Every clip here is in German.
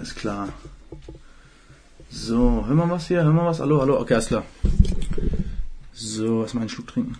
Alles klar. So, hören wir was hier? Hören wir was? Hallo, hallo? Okay, alles klar. So, erstmal einen Schluck trinken.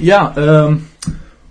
Ja, ähm,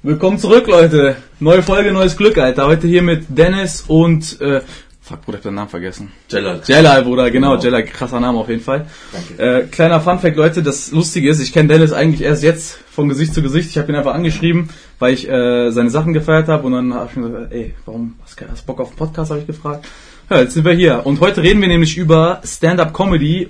willkommen zurück, Leute. Neue Folge, neues Glück, Alter. Heute hier mit Dennis und, äh, fuck, Bruder, ich hab den Namen vergessen. Jelal. Jelal, Bruder, genau, Genau. Jelal, krasser Name auf jeden Fall. Danke. Äh, kleiner Funfact, Leute, das Lustige ist, ich kenne Dennis eigentlich erst jetzt von Gesicht zu Gesicht. Ich habe ihn einfach angeschrieben, weil ich äh, seine Sachen gefeiert habe und dann habe ich mir gesagt, ey, warum hast du hast du Bock auf einen Podcast, habe ich gefragt. Ja, jetzt sind wir hier und heute reden wir nämlich über Stand-Up-Comedy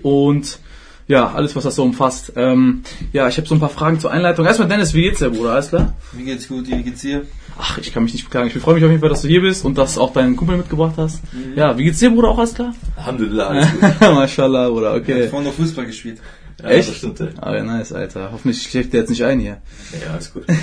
und ja, alles, was das so umfasst. Ähm, ja, ich habe so ein paar Fragen zur Einleitung. Erstmal Dennis, wie geht's dir, Bruder? Alles klar? Mir geht's gut, wie geht's dir? Ach, ich kann mich nicht beklagen. Ich freue mich auf jeden Fall, dass du hier bist und dass auch deinen Kumpel mitgebracht hast. Ja, wie geht's dir, Bruder? Auch alles klar? Alhamdulillah, alles gut. Mashallah, Bruder, Ich hab okay. vorhin noch Fußball gespielt. Ja, Echt? Das stimmt, ja. Ah, ja, nice, Alter. Hoffentlich schläft der jetzt nicht ein hier. Ja, alles gut.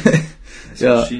Ja.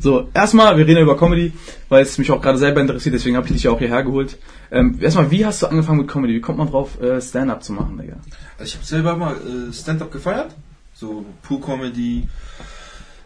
So, erstmal, wir reden über Comedy, weil es mich auch gerade selber interessiert, deswegen habe ich dich ja auch hierher geholt. Ähm, erstmal, wie hast du angefangen mit Comedy? Wie kommt man drauf, äh, Stand-up zu machen, Digga? Also ich habe selber mal äh, Stand-up gefeiert. So Pool-Comedy,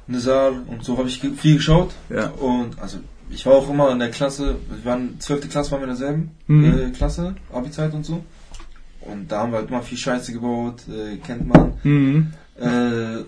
Nizar und so habe ich viel geschaut. Ja. Und also ich war auch immer in der Klasse, wir waren 12. Klasse, waren wir in derselben Mhm. äh, Klasse, Abi-Zeit und so. Und da haben wir halt immer viel Scheiße gebaut, äh, kennt man. Mhm. Äh,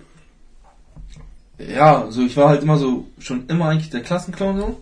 ja, so ich war halt immer so, schon immer eigentlich der Klassenclown so.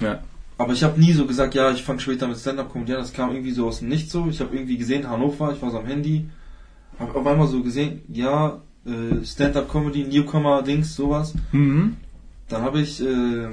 Ja. Aber ich habe nie so gesagt, ja, ich fange später mit Stand-Up-Comedy an. Das kam irgendwie so aus dem Nichts so. Ich habe irgendwie gesehen, Hannover, ich war so am Handy. Habe auf einmal so gesehen, ja, äh, Stand-Up-Comedy, Newcomer-Dings, sowas. Mhm. Dann habe ich, äh, Eine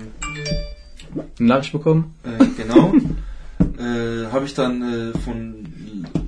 Nachricht bekommen? äh, genau, äh, habe ich dann äh, von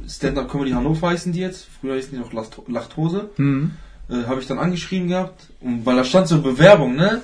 Stand-Up-Comedy Hannover heißen die jetzt. Früher hießen die noch Lacht- Lachthose. Mhm. Äh, habe ich dann angeschrieben gehabt. Und weil da stand so Bewerbung, ne?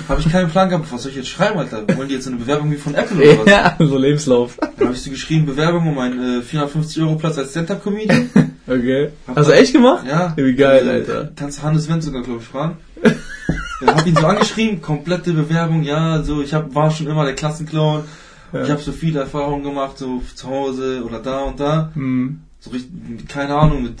Habe ich keinen Plan gehabt, was soll ich jetzt schreiben, Alter? Wollen die jetzt eine Bewerbung wie von Apple oder was? Ja, so Lebenslauf. Dann habe ich so geschrieben, Bewerbung um einen äh, 450 Euro Platz als Stand-Up-Comedian. Okay. Hast du echt gemacht? Ja. Wie geil, Äh, Alter. Kannst du Hannes Wendt sogar, glaube ich, fragen. Dann hab ihn so angeschrieben, komplette Bewerbung, ja, so, ich hab, war schon immer der Klassenclown. Ja. Ich habe so viele Erfahrungen gemacht, so zu Hause oder da und da. Mhm. So richtig, keine Ahnung, mit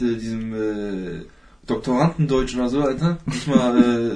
äh, diesem äh, Doktorandendeutsch oder so, Alter. Nicht mal äh,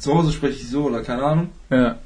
zu Hause spreche ich so oder keine Ahnung. Ja.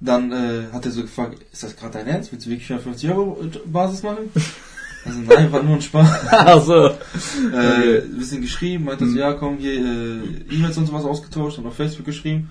Dann äh, hat er so gefragt, ist das gerade dein Ernst? Willst du wirklich 450 Euro Basis machen? Also nein, war nur ein Spaß. Ach so. Äh, Okay. bisschen geschrieben, meinte so, ja komm, hier äh, E-Mails und sowas ausgetauscht und auf Facebook geschrieben.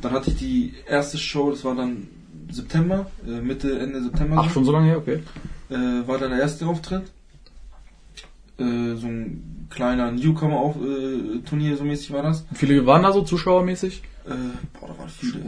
Dann hatte ich die erste Show, das war dann September, äh, Mitte, Ende September. Ach, schon so lange her? Okay. Äh, war dann der erste Auftritt. Äh, so ein kleiner Newcomer-Turnier, so mäßig war das. Wie viele waren da so zuschauermäßig? Äh, boah, da waren viele.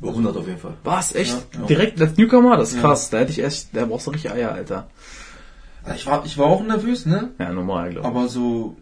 Über 100 auf jeden Fall. Was? Echt? Ja. Direkt als Newcomer? Das ist Ja. krass. Da hätte ich echt, da brauchst du richtig Eier, Alter. Ich war, ich war auch nervös, ne? Ja, normal, glaube ich. Aber so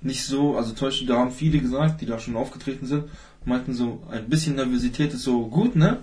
nicht so, also zum Beispiel, da haben viele gesagt, die da schon aufgetreten sind, meinten so, ein bisschen Nervosität ist so gut, ne?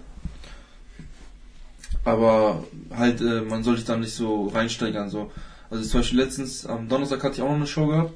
Aber halt, äh, man soll sich da nicht so reinsteigern, so. Also zum Beispiel letztens, am Donnerstag hatte ich auch noch eine Show gehabt.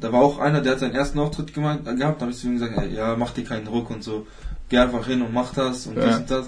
Da war auch einer, der hat seinen ersten Auftritt gemeint, äh, gehabt, da habe ich zu ihm gesagt, ey, ja, mach dir keinen Druck und so. Geh einfach hin und mach das und Ja. das und das.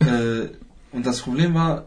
Äh, und das Problem war,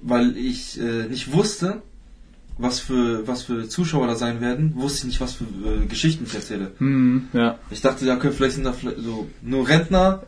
weil ich äh, nicht wusste, was für was für Zuschauer da sein werden, wusste ich nicht, was für äh, Geschichten ich erzähle. Mhm. Ja. Ich dachte, ja, okay, vielleicht sind da vielleicht so nur Rentner.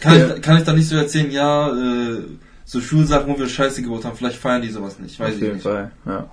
Kann, Ja. ich, kann ich da nicht so erzählen, ja, äh, so Schulsachen, wo wir Scheiße gebaut haben, vielleicht feiern die sowas nicht, weiß Auf ich jeden nicht. Fall. Ja.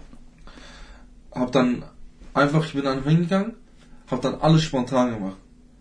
Hab dann einfach, ich bin dann hingegangen, hab dann alles spontan gemacht.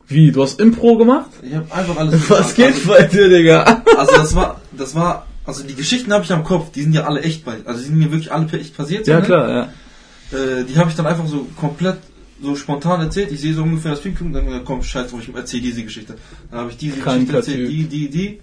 Wie? Du hast Impro gemacht? Ich hab einfach alles Was geht also, bei dir, Digga? also das war, das war, also die Geschichten habe ich am Kopf, die sind ja alle echt, bei, also die sind mir wirklich alle echt passiert. so, Ja, ne? klar, ja. Äh, die habe ich dann einfach so komplett so spontan erzählt. Ich sehe so ungefähr das Film dann komm, scheiß drauf, ich erzähle diese Geschichte. Dann habe ich diese Kranker Geschichte erzählt, Typ. die, die, die.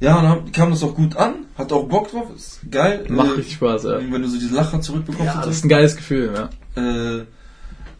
Ja, und dann kam das auch gut an, hat auch Bock drauf, ist geil. Macht Äh, richtig Spaß, ja. Wenn du so diese Lacher zurückbekommst Ja, das ist ein geiles Gefühl, ja. Äh,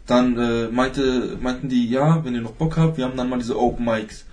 dann äh, meinte, meinten die, ja, wenn ihr noch Bock habt, wir haben dann mal diese Open Mics.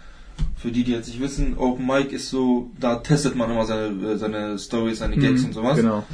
Für die, die jetzt nicht wissen, Open Mic ist so, da testet man immer seine, äh, seine Stories, seine Gags Mhm, und sowas. Genau.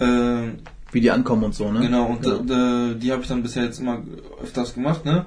Äh, Wie die ankommen und so, ne? Genau, und ja. äh, die habe ich dann bisher jetzt immer öfters gemacht, ne?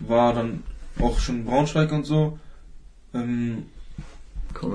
War dann auch schon Braunschweig und so. Ähm,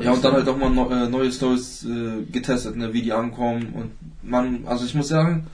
Ja, und dann halt auch mal äh, neue Stories äh, getestet, ne? Wie die ankommen. Und man, also ich muss sagen,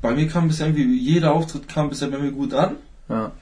bei mir kam bisher irgendwie, jeder Auftritt kam bisher bei mir gut an. Ja.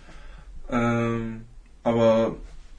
Ähm, aber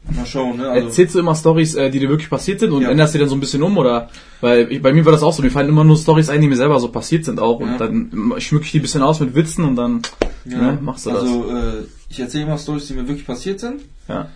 Mal schauen, ne? Also, Erzählst du immer Stories, äh, die dir wirklich passiert sind und Ja. änderst die dann so ein bisschen um oder? Weil bei mir war das auch so, mir fallen immer nur Stories ein, die mir selber so passiert sind auch und Ja. dann schmücke ich die ein bisschen aus mit Witzen und dann ja, ne, machst du das. also, äh, ich erzähle immer Stories, die mir wirklich passiert sind. Ja.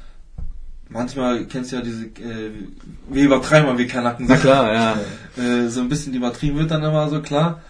Manchmal kennst du ja diese, äh, wir übertreiben mal, wir Kanaken Na klar, ja. äh, so ein bisschen übertrieben wird dann immer so, klar.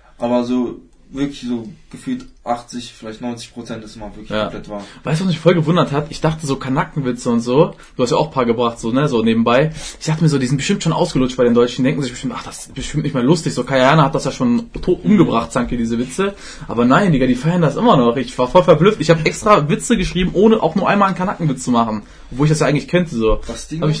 Aber so wirklich so gefühlt 80, vielleicht 90 Prozent ist immer wirklich Ja. komplett wahr. Weißt du, was mich voll gewundert hat? Ich dachte so Kanackenwitze und so. Du hast ja auch ein paar gebracht, so, ne, so nebenbei. Ich dachte mir so, die sind bestimmt schon ausgelutscht bei den Deutschen. Die denken sich bestimmt, ach, das ist bestimmt nicht mehr lustig. So, Kayana hat das ja schon tot umgebracht, Zanke, diese Witze. Aber nein, Digga, die feiern das immer noch. Ich war voll verblüfft. Ich habe extra Witze geschrieben, ohne auch nur einmal einen Kanackenwitz zu machen. Obwohl ich das ja eigentlich könnte, so. Das Ding Hab ich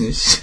nicht.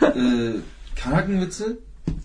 äh, Kanakenwitze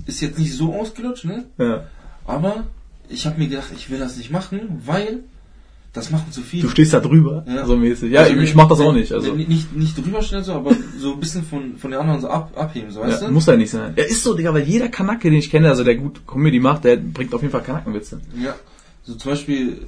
ist jetzt nicht so ausgelutscht, ne? ja. Aber ich habe mir gedacht, ich will das nicht machen, weil das machen zu viele. Du stehst da drüber, Ja. so mäßig. Ja, Also, ich mach das auch nicht, also. Nicht, nicht drüber stellen so, aber so ein bisschen von, von den anderen so ab, abheben, so, weißt Ja, du? muss ja nicht sein. Ja, ist so, Digga, weil jeder Kanacke, den ich kenne, also der gut Comedy macht, der bringt auf jeden Fall Kanackenwitze. Ja, so zum Beispiel,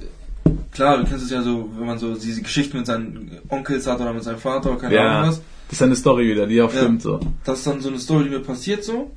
klar, du kennst es ja so, wenn man so diese Geschichte mit seinen Onkels hat oder mit seinem Vater oder keine Ja. Ahnung was. Das ist eine Story wieder, die auch Ja. stimmt, so. Das ist dann so eine Story, die mir passiert so.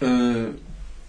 Äh,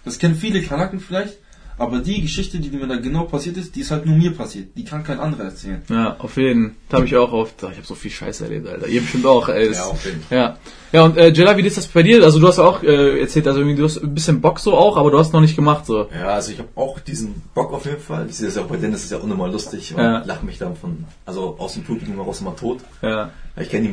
das kennen viele Kanaken vielleicht, aber die Geschichte, die mir da genau passiert ist, die ist halt nur mir passiert. Die kann kein anderer erzählen. Ja, auf jeden. Da habe ich auch oft. Ich habe so viel Scheiße erlebt, Alter. Ihr bestimmt auch, ey. Das, Ja, auf jeden Ja. Ja, und äh, Jella, wie ist das bei dir? Also du hast ja auch äh, erzählt, also irgendwie, du hast ein bisschen Bock so auch, aber du hast noch nicht gemacht so. Ja, also ich habe auch diesen Bock auf jeden Fall. Ich sehe das ja auch bei Dennis, das ist ja unnormal lustig. Ja. lacht mich dann von, also aus dem Publikum heraus immer tot. Ja. Ich kenne die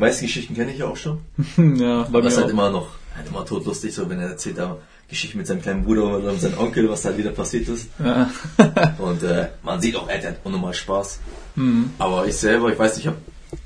meisten Geschichten, kenne ich ja auch schon. ja, bei Aber mir es ist halt auch. immer noch, halt immer totlustig, so wenn er erzählt da Geschichten mit seinem kleinen Bruder oder mit seinem Onkel, was da wieder passiert ist. Ja. Und äh, man sieht auch, er hat unnormal Spaß. Mhm. Aber ich selber, ich weiß nicht, ich habe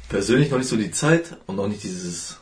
persönlich noch nicht so die Zeit und auch nicht dieses,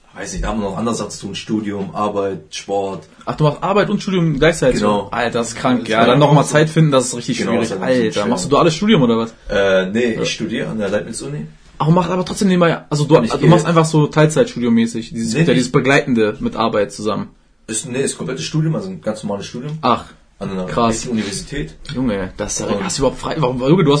weiß nicht, da haben wir noch andere Sachen zu tun, Studium, Arbeit, Sport. Ach, du machst Arbeit und Studium gleichzeitig? Genau. Alter, das ist krank. Das Ja, dann ja noch mal. Zeit finden, das ist richtig Genau, schwierig. ist Alter, schwer. machst du duales Studium oder was? Äh, nee, ich studiere an der Leibniz-Uni. Ach, machst aber trotzdem nebenbei, also du, du machst einfach so Teilzeitstudium-mäßig. Dieses, Nee, ja dieses Begleitende mit Arbeit zusammen. Ist, nee, ist komplettes Studium, also ein ganz normales Studium. Ach, An einer Krass. Universität. Junge, das ist ja, hast du überhaupt frei, warum, Junge, du hast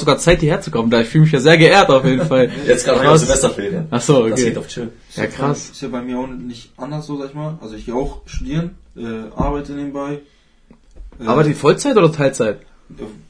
sogar Zeit hierher zu kommen, da ich fühle mich ja sehr geehrt auf jeden Fall. Jetzt gerade noch Semesterferien. Ach so, Das okay. geht auf chill. Ist Ja, krass. Ist ja bei mir auch nicht anders so, sag ich mal. Also ich gehe auch studieren, äh, arbeite nebenbei. Äh, Aber die Vollzeit oder Teilzeit?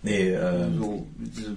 Nee, äh, so, diese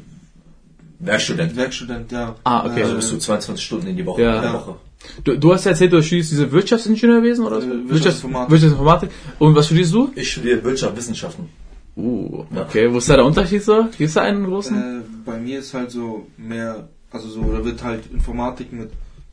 Werkstudent. Werkstudent, ja. Ah, okay. Also bist du 22 Stunden in die Woche. Ja. in der Ja. Woche. Du, du hast ja erzählt, du studierst diese Wirtschaftsingenieurwesen oder so? Äh, Wirtschaftsinformatik. Wirtschaftsinformatik. Und was studierst du? Ich studiere Wirtschaftswissenschaften. Uh, Ja. okay. Wo ist da der Unterschied so? Gibt es da einen großen? Äh, bei mir ist halt so mehr, also so, da wird halt Informatik mit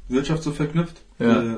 Wirtschaft so verknüpft. Ja. Äh,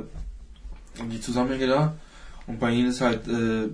und die Zusammenhänge da. Und bei ihnen ist halt, äh,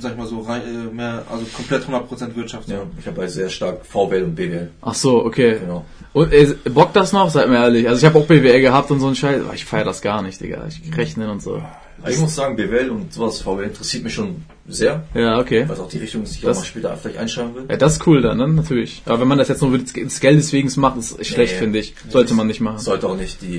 sag ich mal so, rein, äh, mehr, also komplett 100% Wirtschaft. Ja, ich habe halt sehr stark VWL und BWL. Ach so, okay. Genau. Und äh, bockt das noch? Seid mir ehrlich. Also ich habe auch BWL gehabt und so ein Scheiß. Aber ich feiere das gar nicht, Digga. Ich rechne und so. Ich muss sagen, BWL und sowas VWL interessiert mich schon sehr. Ja, okay. Was auch die Richtung die ich Das- auch mal später vielleicht einschlagen will. Ja, das ist cool dann, ne? natürlich. Aber wenn man das jetzt nur des Geldes wegen macht, ist echt schlecht, Nee. finde ich. Sollte man nicht machen. Sollte auch nicht die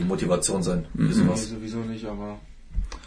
Motivation sein sowas. sowieso nicht, aber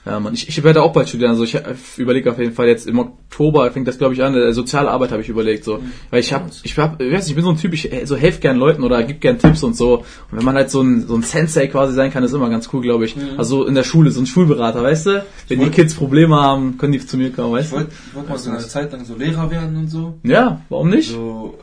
Ja, Mann, ich, ich werde auch bald studieren. Also ich überlege auf jeden Fall jetzt im Oktober fängt das glaube ich an. Äh, Soziale Arbeit habe ich überlegt so, weil ich habe, ich hab, ich weiß nicht, ich bin so ein Typ, ich äh, so helfe gern Leuten oder gib gern Tipps und so. Und wenn man halt so ein so ein Sensei quasi sein kann, ist immer ganz cool, glaube ich. Also in der Schule so ein Schulberater, weißt du? Wenn die wollt- Kids Probleme haben, können die zu mir kommen, weißt du? wollte ich wollt mal so eine Zeit lang so Lehrer werden und so. Ja, warum nicht? So,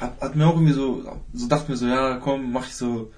hat, hat mir auch irgendwie so, so dachte mir so, ja, komm, mach ich so,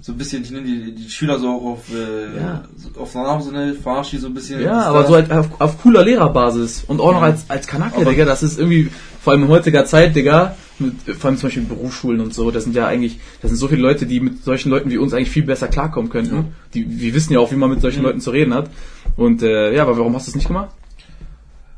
so ein bisschen, ich nehme die, die Schüler so auch auf, äh, Ja. so auf so ne, verarsche die so ein bisschen. Ja, aber so halt auf, auf cooler Lehrerbasis und auch noch Ja. als, als Kanake, Aber- Digga, das ist irgendwie, vor allem in heutiger Zeit, Digga, mit, vor allem zum Beispiel Berufsschulen und so, das sind ja eigentlich, das sind so viele Leute, die mit solchen Leuten wie uns eigentlich viel besser klarkommen könnten. Ja. Die, wir wissen ja auch, wie man mit solchen Mhm. Leuten zu reden hat. Und äh, ja, aber warum hast du es nicht gemacht?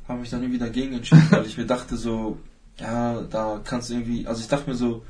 habe mich dann irgendwie dagegen entschieden, weil ich mir dachte so, ja, da kannst du irgendwie, also ich dachte mir so,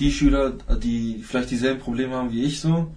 die Schüler, die vielleicht dieselben Probleme haben wie ich so,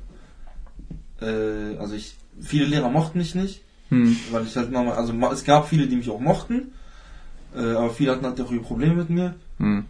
äh, also ich, viele Lehrer mochten mich nicht, Hm. weil ich halt mal, also es gab viele, die mich auch mochten, äh, aber viele hatten halt auch ihre Probleme mit mir. Hm.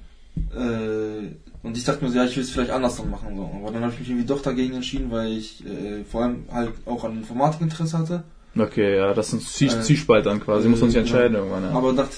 Äh, und ich dachte mir so, ja, ich will es vielleicht anders dann machen. So. Aber dann habe ich mich irgendwie doch dagegen entschieden, weil ich äh, vor allem halt auch an Informatik Interesse hatte. Okay, ja, das ist ein Äh, Zielspalt dann quasi, muss man sich äh, entscheiden irgendwann. Ja. Aber dacht,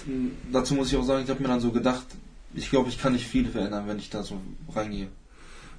dazu muss ich auch sagen, ich habe mir dann so gedacht, ich glaube, ich kann nicht viel verändern, wenn ich da so reingehe.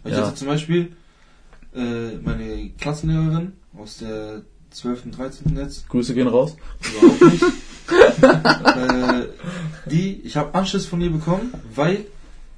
Weil ich Ja. hatte zum Beispiel, äh, meine Klassenlehrerin aus der 12. und 13. jetzt, Grüße gehen raus. überhaupt nicht. äh, die, ich habe Anschiss von ihr bekommen, weil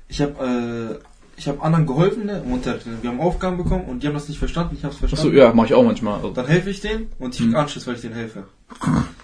ich habe äh, ich habe anderen geholfen ne, im Unterricht. Wir haben Aufgaben bekommen und die haben das nicht verstanden, ich habe es Achso, verstanden. ja, mache ich auch manchmal. Dann helfe ich denen und ich krieg Anschiss, weil ich denen helfe.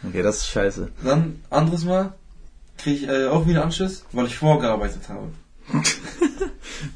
Okay, das ist scheiße. Dann, anderes Mal, kriege ich äh, auch wieder Anschiss, weil ich vorgearbeitet habe.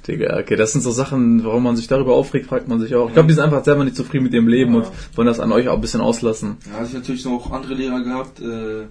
Digga, okay, das sind so Sachen, warum man sich darüber aufregt, fragt man sich auch. Ich glaube, die sind einfach selber nicht zufrieden mit ihrem Leben Ja. und wollen das an euch auch ein bisschen auslassen. Ja, ich natürlich noch andere Lehrer gehabt, äh,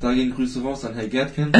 da gehen Grüße raus an Herr Gärtken.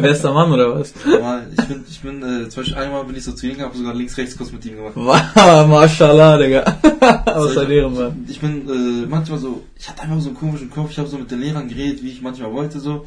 Bester Mann oder was? Aber ich bin, ich bin, äh, zum Beispiel einmal bin ich so zu ihm gehabt, sogar links-rechts-Kurs mit ihm gemacht. Wow, Mashallah, Digga. Was So, ein Ehrenmann. Ich bin äh, manchmal so, ich hatte einfach so einen komischen Kopf, ich habe so mit den Lehrern geredet, wie ich manchmal wollte so.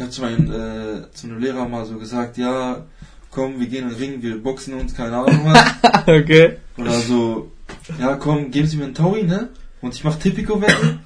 Ich habe zu meinem äh, zu einem Lehrer mal so gesagt, ja, komm, wir gehen in den Ring, wir boxen uns, keine Ahnung was. Okay. Oder so, ja komm, geben Sie mir einen Taui, ne? Und ich mach Tipico wetten.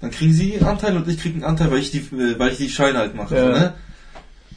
Dann kriegen Sie einen Anteil und ich krieg einen Anteil, weil ich die, äh, weil ich die Scheine halt mache, Ja. ne?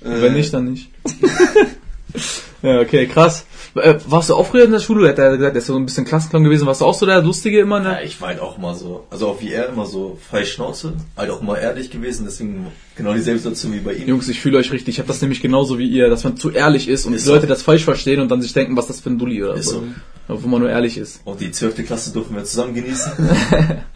Äh, Wenn nicht, dann nicht. ja, okay, krass. Äh, warst du auch früher in der Schule? Hat er gesagt, er ist so ein bisschen Klassenclown gewesen. Warst du auch so der Lustige immer? Ja, Ne? ich war halt auch immer so, also auch wie er immer so frei Schnauze, halt auch immer ehrlich gewesen, deswegen genau dieselbe Situation wie bei ihm. Jungs, ich fühle euch richtig. Ich habe das nämlich genauso wie ihr, dass man zu ehrlich ist und Ist die Leute so. das falsch verstehen und dann sich denken, was das für ein Dulli oder Ist so. so. Wo man nur ehrlich ist. Und die zwölfte Klasse durften wir zusammen genießen.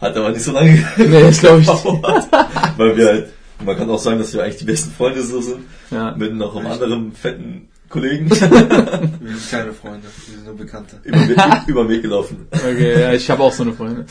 Hat aber nicht so lange Nee, das glaube ich. Weil wir halt, man kann auch sagen, dass wir eigentlich die besten Freunde so sind. Ja. Mit noch einem anderen fetten Kollegen. Wir sind keine Freunde, wir sind nur Bekannte. über, den Weg- über den Weg gelaufen. Okay, ja, ich habe auch so eine Freundin.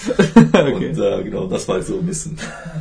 okay. Und äh, genau, das war halt so ein bisschen,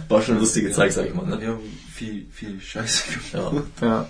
war schon eine lustige Zeit, sag ich mal. Ne? Wir haben viel, viel Scheiße Ja. gemacht. Ja.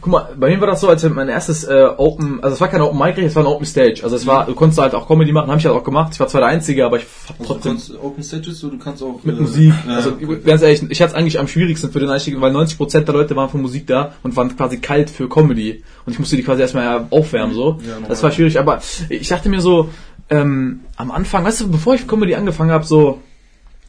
Guck mal, bei mir war das so, als mein erstes äh, Open, also es war kein Open Mic, es war ein Open Stage. Also es war, du konntest halt auch Comedy machen, habe ich halt auch gemacht. Ich war zwar der Einzige, aber ich hab Also du trotzdem kannst Open Stages, so, du kannst auch... mit äh, Musik. Ja, also okay. ganz ehrlich, ich hatte es eigentlich am schwierigsten für den Einstieg, weil 90% der Leute waren für Musik da und waren quasi kalt für Comedy. Und ich musste die quasi erstmal aufwärmen so. Ja, das war schwierig, aber ich dachte mir so, ähm, am Anfang, weißt du, bevor ich Comedy angefangen habe, so,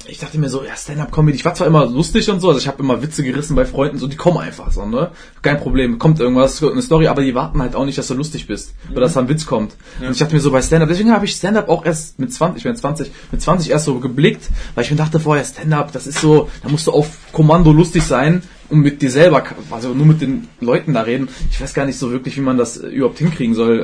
ich dachte mir so, ja, Stand-Up-Comedy, ich war zwar immer lustig und so, also ich habe immer Witze gerissen bei Freunden, so, die kommen einfach so, ne? Kein Problem, kommt irgendwas, eine Story, aber die warten halt auch nicht, dass du lustig bist oder dass da ein Witz kommt. Und ich dachte mir so bei Stand-Up, deswegen habe ich Stand-Up auch erst mit 20, ich bin jetzt 20, mit 20 erst so geblickt, weil ich mir dachte vorher, Stand-Up, das ist so, da musst du auf Kommando lustig sein und mit dir selber, also nur mit den Leuten da reden. Ich weiß gar nicht so wirklich, wie man das äh, überhaupt hinkriegen soll,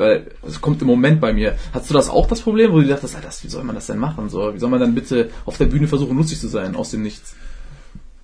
weil es kommt im Moment bei mir. Hast du das auch das Problem, wo du dachtest, das, wie soll man das denn machen? So, wie soll man dann bitte auf der Bühne versuchen, lustig zu sein, aus dem Nichts?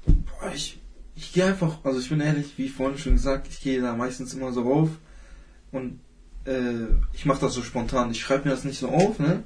Boah, ich, ich gehe einfach, also ich bin ehrlich, wie vorhin schon gesagt, ich gehe da meistens immer so rauf und äh, ich mache das so spontan. Ich schreibe mir das nicht so auf, ne?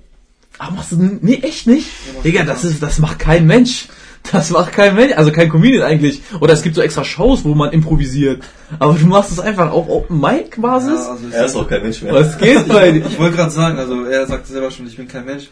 Ach, machst du, nee, echt nicht? Ja, Digga, das ist, das macht kein Mensch. Das macht kein Mensch, also kein Comedian eigentlich. Oder es gibt so extra Shows, wo man improvisiert. Aber du machst es einfach auf Open Mic Basis? Ja, also Er ist auch kein Mensch mehr. Was geht bei dir? ich wollte gerade sagen, also er sagt selber schon, ich bin kein Mensch.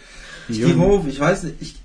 Ich gehe rauf, ich weiß nicht, ich,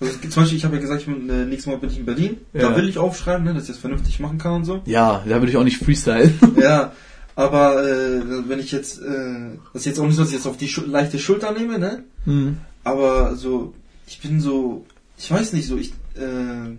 also zum Beispiel, ich habe ja gesagt, ich bin, äh, nächstes Mal bin ich in Berlin. Ja. Da will ich aufschreiben, ne, dass ich das vernünftig machen kann und so. Ja, da würde ich auch nicht freestylen. Ja, aber äh, wenn ich jetzt, äh, das ist jetzt auch nicht so, dass ich jetzt auf die Schu leichte Schulter nehme, ne? Hm. Aber so, ich bin so, ich weiß nicht so, ich, äh,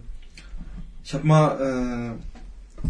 ich habe mal, äh,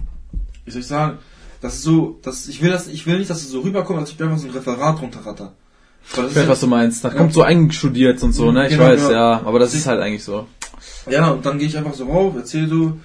wie soll ich sagen, das ist so, das, ich will das, ich will nicht, dass es so rüberkommt, als ich einfach so ein Referat runterratter. Weil Ich weiß, was du meinst. Da Ja. kommt so eingestudiert und so, ne? Ich Genau, weiß, genau. ja. Aber das ist halt eigentlich so. Ja, und dann gehe ich einfach so rauf, erzähle so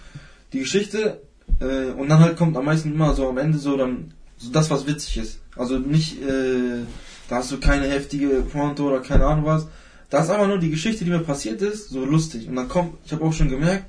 die Geschichte äh, und dann halt kommt am meisten immer so am Ende so dann so das, was witzig ist. Also nicht, äh, da hast du keine heftige Pointe oder keine Ahnung was. Da ist einfach nur die Geschichte, die mir passiert ist, so lustig. Und dann kommt, ich habe auch schon gemerkt,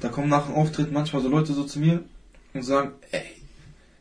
da kommen nach dem Auftritt manchmal so Leute so zu mir und sagen, ey,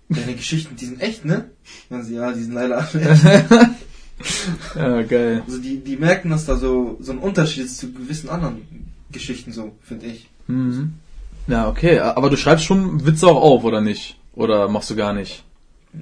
deine Geschichten, die sind echt, ne? Dann sie, ja, die sind leider alle echt. Ja, geil. Also die, die merken, dass da so, so ein Unterschied ist zu gewissen anderen Geschichten so, finde ich. Mhm. Ja, okay. Aber du schreibst schon Witze auch auf, oder nicht? Oder machst du gar nicht?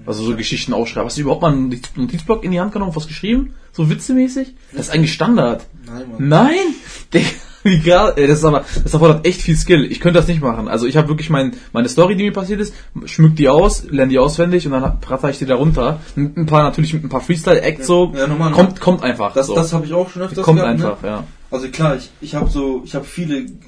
Also so Geschichten aufschreiben. Hast du überhaupt mal einen Notiz- Notizblock in die Hand genommen und was geschrieben? So witzemäßig? Das ist eigentlich Standard. Nein, Mann. Nein? Digga, Wie gerade, ey, das ist aber, das erfordert echt viel Skill. Ich könnte das nicht machen. Also ich habe wirklich mein, meine Story, die mir passiert ist, schmück die aus, lerne die auswendig und dann pratter ich die da runter. Ein ein paar natürlich mit ein paar Freestyle-Acts so. Ja, normal. kommt, kommt einfach. Das, so. das habe ich auch schon öfters kommt gehabt, einfach, Ne? ja. Also klar, ich, ich habe so, ich habe viele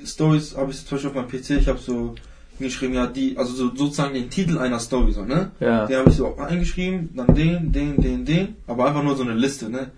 Stories, habe ich zum Beispiel auf meinem PC, ich habe so hingeschrieben, ja, die, also so, sozusagen den Titel einer Story, so, ne? Ja. Den habe ich so eingeschrieben, dann den, den, den, den, aber einfach nur so eine Liste, ne?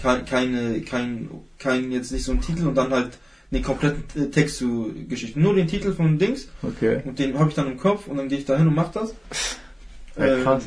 kein, keine, kein, kein, jetzt nicht so ein Titel und dann halt den kompletten äh, Text zu Geschichten. Nur den Titel von Dings Okay. und den habe ich dann im Kopf und dann gehe ich da hin und mach das. Ja, Ähm, krass.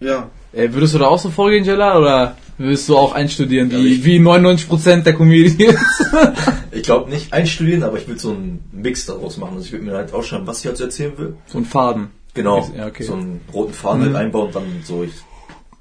Ja, Ey, würdest du da auch so vorgehen, Jella? Oder würdest du auch einstudieren, wie, ich- wie 99% der Comedians? Ich glaube nicht einstudieren, aber ich will so einen Mix daraus machen. Also ich würde mir halt aufschreiben, was ich halt so erzählen will. so ein Faden. Genau. Ja, okay. So einen roten Faden Mhm. halt einbauen und dann so ich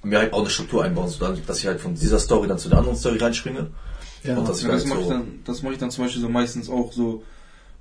mir halt auch eine Struktur einbauen, so dann, dass ich halt von dieser Story dann zu der anderen Story reinspringe. Ja. Und dass ich Ja, das halt mache ich so, dann, das mache ich dann zum Beispiel so meistens auch so,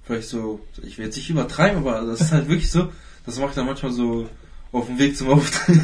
vielleicht so, ich will jetzt nicht übertreiben, aber das ist halt wirklich so, das mache ich dann manchmal so auf dem Weg zum Auftritt.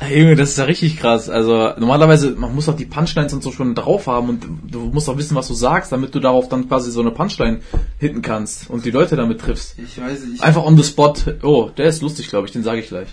Ey, Junge, das ist ja richtig krass. Also normalerweise, man muss auch die Punchlines und so schon drauf haben und du musst auch wissen, was du sagst, damit du darauf dann quasi so eine Punchline hitten kannst und die Leute damit triffst. Ich weiß nicht, Einfach on the spot. Oh, der ist lustig, glaube ich, den sage ich gleich.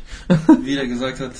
wie der gesagt hat,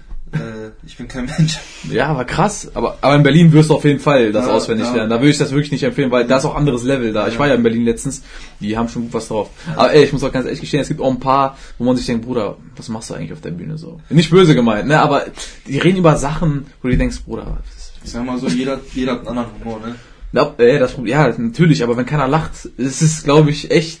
äh, ich bin kein Mensch. Ja, aber krass. Aber, aber in Berlin wirst du auf jeden Fall das Ja, auswendig ja. lernen. Da würde ich das wirklich nicht empfehlen, weil da ist auch anderes Level da. Ich war ja in Berlin letztens. Die haben schon gut was drauf. Aber ey, ich muss auch ganz ehrlich gestehen, es gibt auch ein paar, wo man sich denkt, Bruder, was machst du eigentlich auf der Bühne so? Nicht böse gemeint, ne? Aber die reden über Sachen, wo du denkst, Bruder, das Ich sag mal so, jeder, jeder hat einen anderen Humor, ne? Ja, äh, das, ja, natürlich, aber wenn keiner lacht, ist es, glaube ich, echt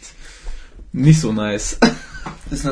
nicht so nice. Ist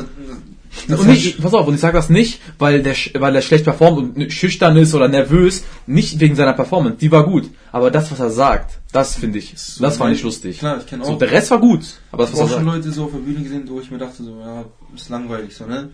und nicht, pass auf, und ich sage das nicht, weil der, weil er schlecht performt und schüchtern ist oder nervös, nicht wegen seiner Performance, die war gut, aber das, was er sagt, das finde ich, So, das fand ne? ich lustig. Klar, ich kenne So, auch, der Rest war gut, aber das, ich habe was auch er schon sagt. Leute so auf der Bühne gesehen, wo ich mir dachte so, ja, ist langweilig so, ne?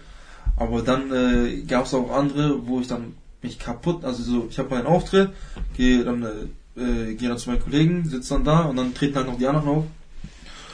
Aber dann äh, gab es auch andere, wo ich dann mich kaputt, also so, ich habe meinen Auftritt, gehe dann, äh, äh, gehe dann zu meinen Kollegen, sitze dann da und dann treten halt noch die anderen auf.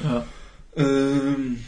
Ja. Ähm,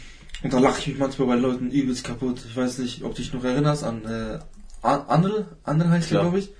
und da lache ich mich manchmal bei Leuten übelst kaputt. Ich weiß nicht, ob du dich noch erinnerst an äh, Andel, Andel heißt der, glaube ich.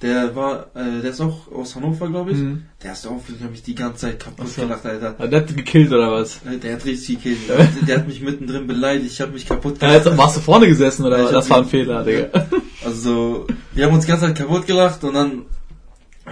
Der war, äh, der ist auch aus Hannover, glaube ich. Mhm. Der ist auch, ich habe mich die ganze Zeit kaputt so. gelacht, Alter. Ja, Der hat gekillt oder was? Äh, Der hat richtig gekillt. der hat mich mittendrin beleidigt, ich habe mich kaputt Ja, gelacht. jetzt warst du vorne gesessen oder Ja, was? Das war ein Fehler, Digga. Also, wir haben uns die ganze Zeit kaputt gelacht und dann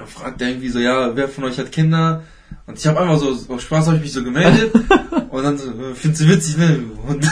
fragt er irgendwie so, ja, wer von euch hat Kinder? Und ich habe einfach so, aus Spaß habe ich mich so gemeldet und dann so, äh, findest du witzig, ne? Und,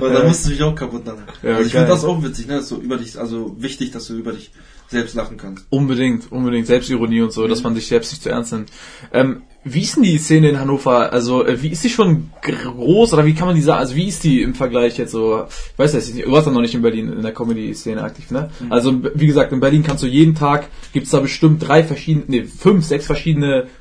und dann musste ich mich auch kaputt lachen. Ja, also ich finde das auch witzig, ne? So über dich, also wichtig, dass du über dich selbst lachen kannst. Unbedingt, unbedingt. Selbstironie und so, dass man sich selbst nicht zu ernst nimmt. Ähm, wie ist denn die Szene in Hannover? Also, äh, wie ist die schon groß oder wie kann man die sagen? Also, wie ist die im Vergleich jetzt so? Ich weiß jetzt nicht, du warst ja noch nicht in Berlin in der Comedy-Szene aktiv, ne? Also, wie gesagt, in Berlin kannst du jeden Tag, gibt's da bestimmt drei verschiedene, nee, fünf, sechs verschiedene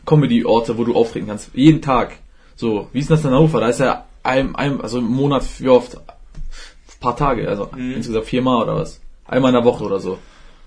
Comedy-Orte, wo du auftreten kannst. Jeden Tag. So, wie ist denn das in Hannover? Da ist ja ein, ein also im Monat, wie oft? Ein paar Tage, also Mhm. insgesamt viermal oder was? Einmal in der Woche oder so.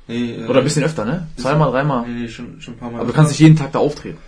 Nee, äh, Oder ein bisschen öfter, ne? Zweimal, dreimal. Nee, schon, schon ein paar Mal. Aber du kannst nicht jeden Tag da auftreten.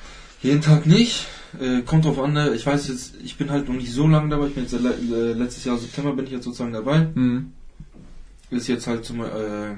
Jeden Tag nicht. Äh, kommt drauf an, ne? ich weiß jetzt, ich bin halt noch nicht so lange dabei, ich bin jetzt äh, letztes Jahr September bin ich jetzt sozusagen dabei. Mhm. ist jetzt halt zum, äh,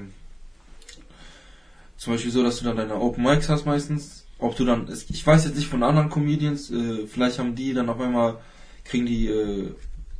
zum Beispiel so, dass du dann deine Open Mics hast meistens. Ob du dann, ich weiß jetzt nicht von anderen Comedians, äh, vielleicht haben die dann auf einmal, kriegen die, äh,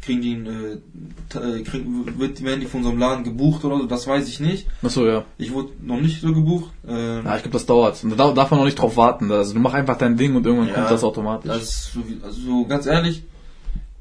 kriegen die, äh, äh, kriegen, wird, werden die von unserem Laden gebucht oder so, das weiß ich nicht. Achso, ja. Ich wurde noch nicht so gebucht. Ähm, Ja, ich glaube, das dauert. Und da darf man noch nicht drauf warten. Also du mach einfach dein Ding und irgendwann Ja, kommt das automatisch. So, also so ganz ehrlich,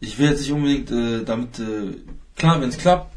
ich will jetzt nicht unbedingt äh, damit, äh, klar, wenn es klappt,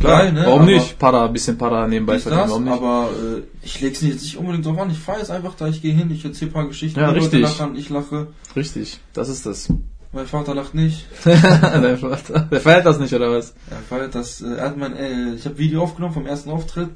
geil, ne? Warum nicht? Para, bisschen Para nebenbei verdienen, warum nicht? aber äh, ich leg's nicht, jetzt nicht unbedingt drauf an. Ich feiere es einfach, da ich gehe hin, ich erzähle ein paar Geschichten, Ja, die Leute richtig. lachen, ich lache, Richtig, das ist das. Mein Vater lacht nicht. der, Vater- der feiert das nicht, oder was? Er feiert das, äh, er hat mein, äh, ich habe Video aufgenommen vom ersten Auftritt.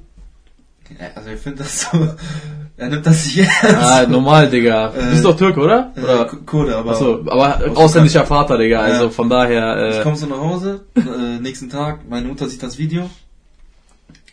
Also ich finde das so, er nimmt das ernst. Ah, normal, Digga. Äh, Du bist doch Türke, oder? Äh, oder? K- Kurde, aber Achso, aber aus ausländischer Vater, Digga. Also Ja. von daher, ich äh, komme so nach Hause, äh, nächsten Tag, meine Mutter sieht das Video,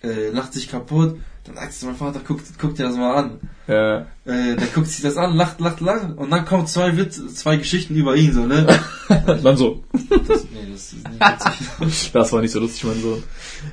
äh, lacht sich kaputt, dann sagt zu meinem Vater, guck, guck dir das mal an. äh, Äh, der guckt sich das an, lacht, lacht, lacht und dann kommen zwei Witz, zwei Geschichten über ihn, so, ne? dann so. Das, nee, das ist nicht witzig. Das war nicht so lustig, mein Sohn.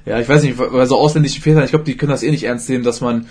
Ja, ich weiß nicht, weil so ausländische Väter, ich glaube, die können das eh nicht ernst nehmen, dass man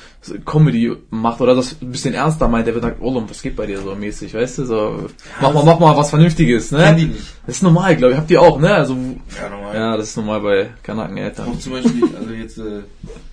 Comedy macht oder das ein bisschen ernster meint. Der wird sagt, Olum, was geht bei dir so mäßig, weißt du? So, mach mal, mach mal was Vernünftiges, ne? die nicht. Das ist normal, glaube ich. Habt ihr auch, ne? Also, Ja, normal. ja, das ist normal bei Kanaken Eltern. Auch zum Beispiel, also jetzt äh,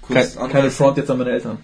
kurz Kein, keine anreißen, Front jetzt an meine Eltern.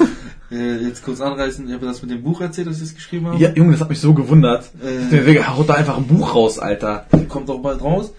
äh, jetzt kurz anreißen, ich habe das mit dem Buch erzählt, das ich jetzt geschrieben habe. Ja, Junge, das hat mich so gewundert. Äh, Digga, haut da einfach ein Buch raus, Alter. kommt auch bald raus.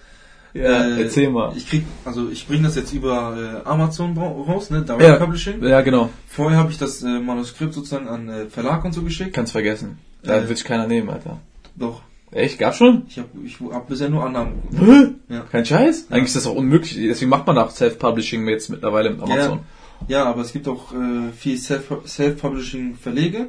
Ja, Äh, erzähl mal. Ich krieg, also ich bringe das jetzt über äh, Amazon ra- raus, ne? Direct Ja, Publishing. ja, genau. Vorher habe ich das äh, Manuskript sozusagen an äh, Verlag und so geschickt. Kannst vergessen. Da Äh. sich keiner nehmen, Alter. Doch. Echt? Gab's schon? Ich habe ich hab bisher nur Annahmen. Hä? Ja. Kein Scheiß? Eigentlich ist das auch unmöglich. Deswegen macht man auch Self-Publishing jetzt mittlerweile mit Amazon. Ja, aber es gibt auch äh, viel Self- Self-Publishing Verlege.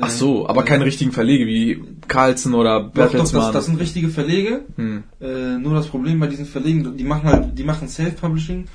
Ach so, aber keine richtigen Verlege wie Carlsen oder Doch, doch, das, Bertelsmann. das sind richtige Verlege. hm. Äh, nur das Problem bei diesen Verlegen, die machen halt, die machen Self-Publishing,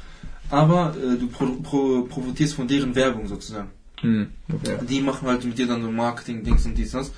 aber äh, du pro, pro, profitierst von deren Werbung sozusagen. Hm. Okay. Die machen halt mit dir dann so Marketing, Dings und dies, das.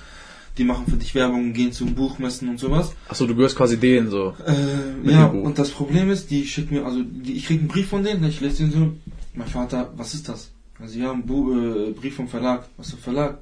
Die machen für dich Werbung, gehen zu Buchmessen und sowas. Achso, du gehörst quasi denen so. Äh, ja, und das Problem ist, die schicken mir, also die, ich krieg einen Brief von denen, ich lese den so, mein Vater, was ist das? Also ja, ein Bu äh, Brief vom Verlag. Was für Verlag?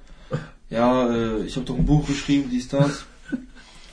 Ja, äh, ich habe doch ein Buch geschrieben, dies, das.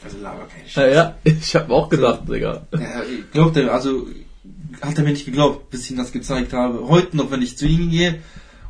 Also laber kein Ja, ja. ich habe auch gedacht, Digga. Ja, glaubt er, also hat er mir nicht geglaubt, bis ich ihm das gezeigt habe. Heute noch, wenn ich zu ihm gehe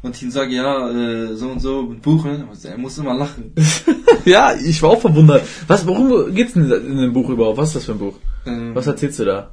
und ihm sage, ja, äh, so und so mit Buch, ne? Er muss immer lachen. ja, ich war auch verwundert. Was, worum geht's denn in dem Buch überhaupt? Was ist das für ein Buch? Ähm, Was erzählst du da?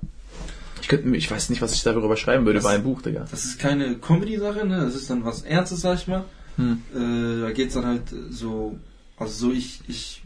Ich könnte, ich weiß nicht, was ich darüber schreiben würde über ein Buch, Digga. Das ist keine Comedy-Sache, ne? Das ist dann was Ernstes, sag ich mal. Hm. Äh, da geht's dann halt so, also so ich, ich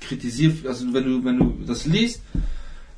kritisiere, also wenn du, wenn du das liest,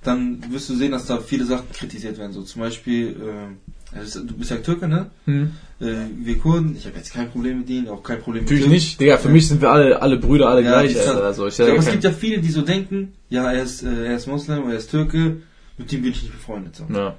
dann wirst du sehen, dass da viele Sachen kritisiert werden. So zum Beispiel, äh, du bist ja Türke, ne? Hm. Äh, wir Kurden, ich habe jetzt kein Problem mit denen, auch kein Problem mit Natürlich Türken. nicht, Digga. Für mich sind wir alle, alle Brüder, alle Ja, gleich, Alter. Also ich Ja, aber es gibt ja viele, die so denken, ja, er ist, äh, er ist Moslem, er ist Türke, mit dem bin ich nicht befreundet. So. ja.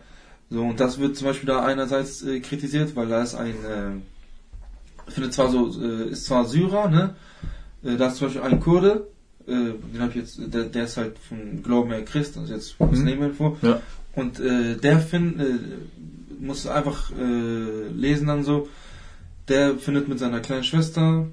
So, und das wird zum Beispiel da einerseits äh, kritisiert, weil da ist ein, äh, ich finde zwar so, äh, ist zwar Syrer, ne? Äh, da ist zum Beispiel ein Kurde, äh, den habe ich jetzt, der, der ist halt von Glauben her Christ, also jetzt Mhm. nehmen wir vor. Ja. Und äh, der find, äh, muss einfach äh, lesen dann so, der findet mit seiner kleinen Schwester,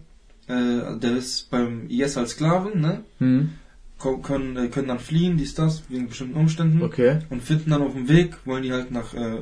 äh, der ist beim IS als Sklaven, ne? Hm. Ko- Können, äh, können dann fliehen, dies, das, wegen bestimmten Umständen Okay. und finden dann auf dem Weg, wollen die halt nach, äh,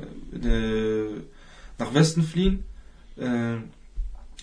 äh, nach Westen fliehen, äh,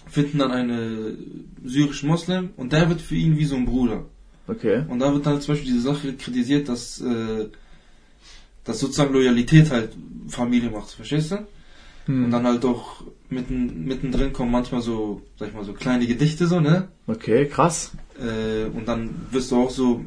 finden dann einen syrischen Moslem und der wird für ihn wie so ein Bruder. Okay. Und da wird dann zum Beispiel diese Sache kritisiert, dass, äh, dass sozusagen Loyalität halt Familie macht, verstehst du? Hm. Und dann halt auch mitten, mittendrin kommen manchmal so, sag ich mal, so kleine Gedichte so, ne? Okay, krass. Äh, und dann wirst du auch so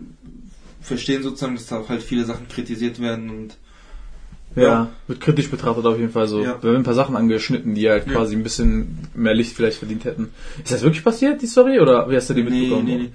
verstehen sozusagen, dass da halt viele Sachen kritisiert werden und Ja, Ja. wird kritisch betrachtet auf jeden Fall so. Ja. Da werden ein paar Sachen angeschnitten, die halt Ja. quasi ein bisschen mehr Licht vielleicht verdient hätten. Ist das wirklich passiert, die Story? Oder wie hast du die nee, mitbekommen? nee, nee.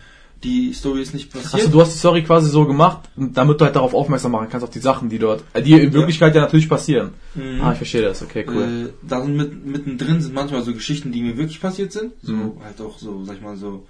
Die Story ist nicht passiert. Achso, du hast die Story quasi so gemacht, damit du halt darauf aufmerksam machen kannst, auf die Sachen, die dort, äh, die in Wirklichkeit ja, natürlich passieren. Mhm. Ah, ich verstehe das, okay, cool. Äh, da sind mit, mittendrin sind manchmal so Geschichten, die mir wirklich passiert sind. So Mhm. halt auch so, sag ich mal, so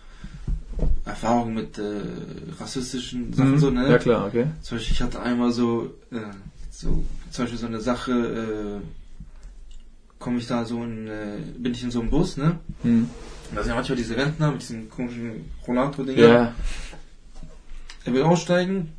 Erfahrungen mit äh, rassistischen Sachen Mhm. so, ne? Ja klar, okay. Zum Beispiel, ich hatte einmal so, äh, so zum Beispiel so eine Sache, äh, komme ich da so in, äh, bin ich in so einem Bus, ne? Hm. Da sind ja manchmal diese Rentner mit diesen komischen Rollator-Dinger. Ja. Er will aussteigen.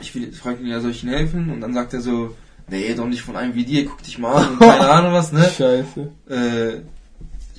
Ich will, frage ihn, ja, soll ich ihm helfen? Und dann sagt er so, nee, doch nicht von einem wie dir, guck dich mal an und keine Ahnung was, ne? Scheiße. Äh,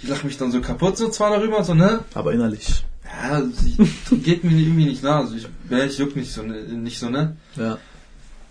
ich lache mich dann so kaputt so zwar darüber, so, ne? Aber innerlich. Ja, also geht mir irgendwie nicht nah, also ich, ich juck nicht so, ne, nicht so, ne? Ja.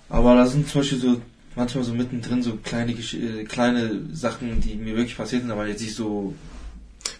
Aber da sind zum Beispiel so, manchmal so mittendrin so kleine, äh, kleine Sachen, die mir wirklich passiert sind, aber jetzt nicht so,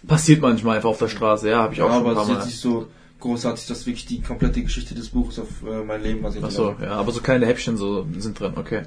Passiert manchmal einfach auf der Straße, ja, habe ich auch ja, schon ein aber paar es ist Mal. jetzt nicht so großartig, dass wirklich die komplette Geschichte des Buches auf äh, mein Leben basiert. Achso, ja, aber so kleine Häppchen so sind drin, okay.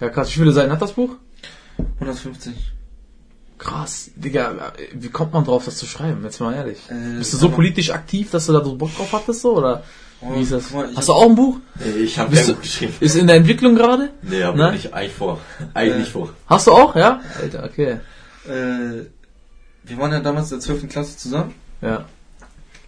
Ja, krass. Wie viele Seiten hat das Buch? 150. Krass. Digga, wie kommt man drauf, das zu schreiben? Jetzt mal ehrlich. Äh, Bist du so politisch aktiv, dass du da so Bock drauf hattest, so, oder? Oh, Wie ist das? mal, Hast du auch ein Buch? Ich habe ja du- geschrieben. Ist in der Entwicklung gerade? Nee, aber Ne? nicht eigentlich vor. Eigentlich Äh, vor. Hast du auch, ja? Alter, okay. Äh, wir waren ja damals in der 12. Klasse zusammen. Ja.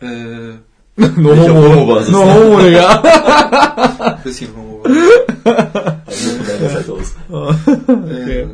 Äh, no Nicht auf Homo-Basis, No homo, Digga. bisschen homo. Also von deiner Seite aus. okay.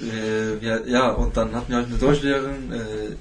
äh, wir, ja, und dann hatten wir halt eine Deutschlehrerin. Äh,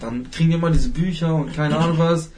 dann kriegen wir immer diese Bücher und keine Ahnung was.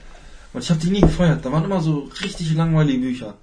Und ich habe die nie gefeiert. Da waren immer so richtig langweilige Bücher.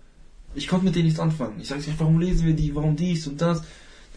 Ich konnte mit denen nichts anfangen. Ich sag, warum lesen wir die? Warum dies und das? Dann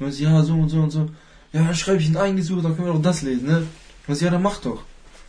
meinte sie, ja, so und so und so. Ja, dann schreibe ich ein eigenes Buch, dann können wir doch das lesen, ne? Sie, ja, dann mach doch.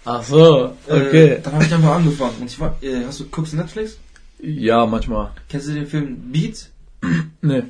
Ach so, okay. Äh, dann habe ich einfach angefangen. Und ich war, äh, hast du, guckst du Netflix? Ja, manchmal. Kennst du den Film Beat? Nee.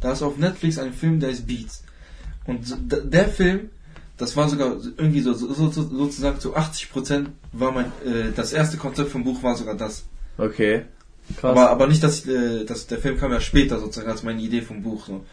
Da ist auf Netflix ein Film, der ist Beats. Und so- der Film, das war sogar irgendwie so, so, so sozusagen zu 80 Prozent war mein, äh, das erste Konzept vom Buch war sogar das. Okay. Krass. Aber, aber nicht, dass, äh, dass der Film kam ja später sozusagen als meine Idee vom Buch. So.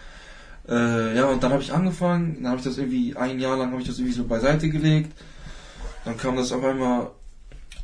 Äh, ja, und dann habe ich angefangen, dann habe ich das irgendwie ein Jahr lang habe ich das irgendwie so beiseite gelegt. Dann kam das auf einmal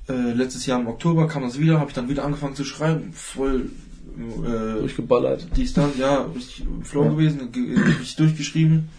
äh, letztes Jahr im Oktober kam das wieder, habe ich dann wieder angefangen zu schreiben, voll äh, Durchgeballert. dies, das, ja, richtig im Flow Ja. gewesen, ge- äh, richtig durchgeschrieben.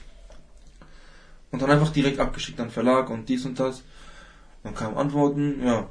Und dann einfach direkt abgeschickt an Verlag und dies und das. Dann kamen Antworten, ja.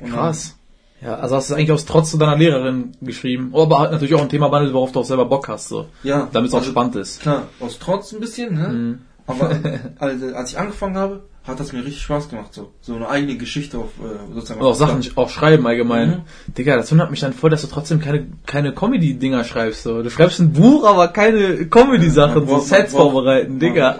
Und Krass. Ja, also hast du es eigentlich aus Trotz zu deiner Lehrerin geschrieben. Oh, aber halt natürlich auch ein Thema behandelt, worauf du auch selber Bock hast, so. Ja. Damit es auch also, spannend ist. Klar, aus Trotz ein bisschen, ne? Mhm. Aber also, als ich angefangen habe, hat das mir richtig Spaß gemacht, so. So eine eigene Geschichte auf, äh, sozusagen. Und auch Sachen auch schreiben allgemein. Mhm. Digga, das wundert mich dann voll, dass du trotzdem keine, keine Comedy-Dinger schreibst. So. Du schreibst ein Buch, aber keine Comedy-Sachen, so Sets braucht- vorbereiten, Digga.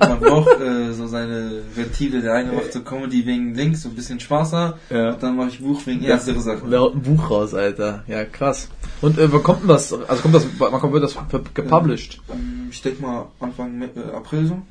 Man, man braucht äh, so seine Ventile. Der eine macht so Comedy wegen Links, so ein bisschen Spaß haben. Ja. Und dann mache ich Buch wegen ernstere Sachen. Da haut ein Buch raus, Alter. Ja, krass. Und äh, wann kommt denn das? Also kommt das, wann kommt wird das gepublished? Ähm, Ich denke mal Anfang äh, April so.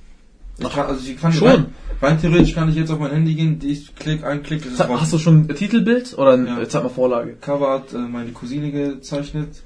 Ich kann, also ich kann schon? Rein, rein theoretisch kann ich jetzt auf mein Handy gehen, ich klick, ein Klick, ist es Sag, raus. hast du schon ein Titelbild oder ein, Ja. zeig mal Vorlage? Cover hat äh, meine Cousine gezeichnet.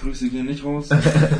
Grüße gehen nicht raus.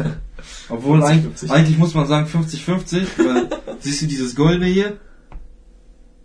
Obwohl 50-50. eigentlich, eigentlich muss man sagen 50-50, weil siehst du dieses Goldene hier?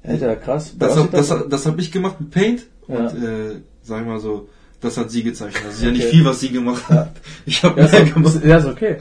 Alter, krass. Das, hab, das, hab- das habe ich gemacht mit Paint Ja. und äh, sag ich mal so, das hat sie gezeichnet. Das ist ja nicht Okay. viel, was sie gemacht hat. Ich habe ja, mehr ist, gemacht. ist, ja, ist okay.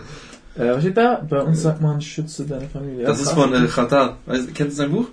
Äh, was steht da? Bei uns sagt man, schütze deine Familie. Das ist von äh, Khatar. Weißt, kennst du sein Buch?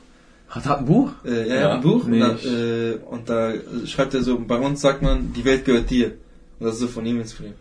Hat, hat ein Buch? Äh, ja, Ja, ein Buch. und, da, äh, und da äh, schreibt er so, bei uns sagt man, die Welt gehört dir. Und das ist so von ihm inspiriert.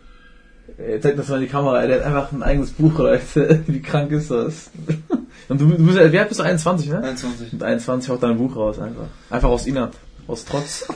Ey, zeig das mal in die Kamera, der hat einfach ein eigenes Buch, Leute. Wie krank ist das? Und du, du bist, ja- wie alt bist du? 21, ne? 21. Mit 21 haut dein Buch raus, einfach. Einfach aus Inhalt. Aus Trotz.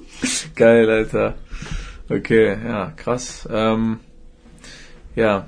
Geil, Alter. Okay, ja, krass. Ähm, ja.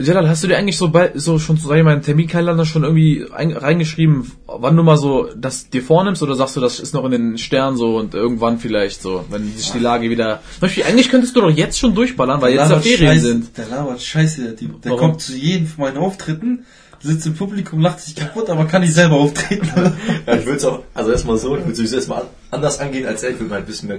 Jalal, hast du dir eigentlich so bei, so schon, sag ich mal, in den Terminkalender schon irgendwie ein, reingeschrieben, wann du mal so das dir vornimmst oder sagst du, das ist noch in den Sternen so und irgendwann vielleicht so, wenn sich die Lage wieder. Zum Beispiel, eigentlich könntest du doch jetzt schon durchballern, weil jetzt ja Ferien Scheiße, sind. Der labert scheiße, der Typ. Der Warum? kommt zu jedem von meinen Auftritten, sitzt im Publikum, lacht sich kaputt, aber kann nicht selber auftreten. Ja, ich würde es auch, also erstmal so, ich würde sowieso erstmal anders angehen als er. Ich würde mir halt ein bisschen mehr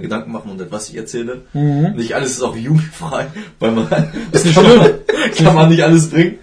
Gedanken machen und was ich erzähle. Nicht alles ist auch jugendfrei, weil man, das nicht kann, man, kann man nicht alles bringen.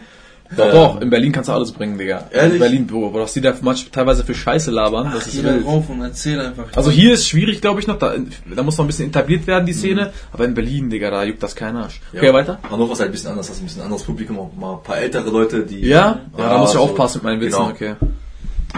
Doch, in Berlin kannst du alles bringen, Digga. Ehrlich? In Berlin, wo, wo das die da manch, teilweise für Scheiße labern. Das Ach, ist wild. rauf und erzähl einfach. Also hier ist schwierig, glaube ich, noch. Da, da muss noch ein bisschen etabliert werden, die Szene. Aber in Berlin, Digga, da juckt das kein Arsch. Okay, Ja. weiter? Hannover ist halt ein bisschen anders, hast ein bisschen anderes Publikum, auch mal ein paar ältere Leute, die... Ja? Ja, da muss ich so- aufpassen mit meinen Witzen, genau. okay.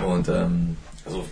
Und ähm, also,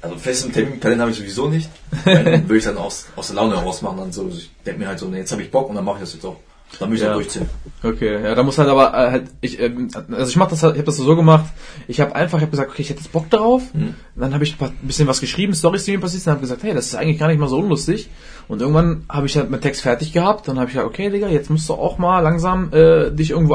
also festen Terminkalender habe ich sowieso nicht. Dann würde ich dann aus, aus der Laune heraus machen. Dann so, ich denke mir halt so, nee, jetzt habe ich Bock und dann mache ich das jetzt auch. Dann muss ich Ja. durchziehen. Okay, ja, da muss halt aber äh, halt ich ähm, also ich mach das halt, ich habe das so gemacht. Ich habe einfach ich habe gesagt, okay, ich hätte jetzt Bock darauf. Mhm. Dann habe ich ein bisschen was geschrieben, Stories, die mir passiert sind, habe gesagt, hey, das ist eigentlich gar nicht mal so unlustig. Und irgendwann habe ich halt meinen Text fertig gehabt, dann habe ich gesagt, okay, Digga, jetzt musst du auch mal langsam äh, dich irgendwo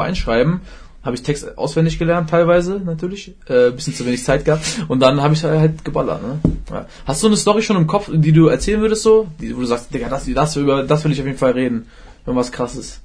einschreiben. Habe ich Text auswendig gelernt, teilweise natürlich, äh, bisschen zu wenig Zeit gehabt und dann habe ich halt geballert. Ne? Ja. Hast du eine Story schon im Kopf, die du erzählen würdest so, die, wo du sagst, Digga, das, das über das will ich auf jeden Fall reden, irgendwas krasses.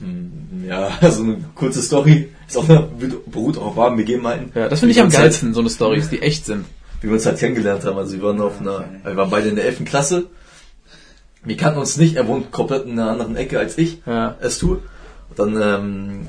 Hm, Ja, also eine kurze Story. Ist auch eine, beruht auch auf wahren Begebenheiten. Ja, das finde ich am uns geilsten, so eine Stories, die echt sind. Halt, wie wir uns halt kennengelernt haben. Also wir waren auf einer, wir waren beide in der 11. Klasse. Wir kannten uns nicht, er wohnt komplett in einer anderen Ecke als ich Ja. es tue. Und dann ähm,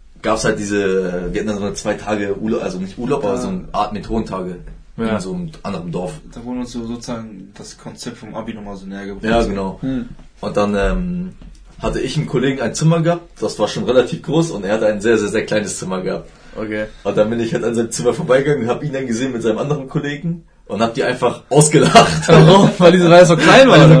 gab's halt diese, wir hatten dann so eine zwei Tage Urlaub, also nicht Urlaub, aber so eine Art Methodentage Ja. in so einem anderen Dorf. Da wurde uns so sozusagen das Konzept vom Abi nochmal so näher gebracht. Ja, genau. Hm. Und dann ähm, hatte ich einen Kollegen ein Zimmer gehabt, das war schon relativ groß und er hatte ein sehr, sehr, sehr kleines Zimmer gehabt. Okay. Und dann bin ich halt an seinem Zimmer vorbeigegangen und habe ihn dann gesehen mit seinem anderen Kollegen und hab die einfach ausgelacht. Warum? Weil diese Reihe so klein Weil war. er so ein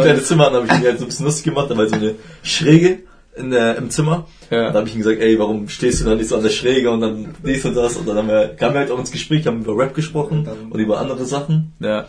kleines Zimmer hatten, habe ich ihn halt so ein bisschen lustig gemacht, da war so eine Schräge in der, im Zimmer. Ja. Und da habe ich ihm gesagt, ey, warum stehst du da nicht so an der Schräge und dann dies und das. Und dann haben wir, kamen wir halt auch ins Gespräch, haben über Rap gesprochen Dann- und über andere Sachen. Ja.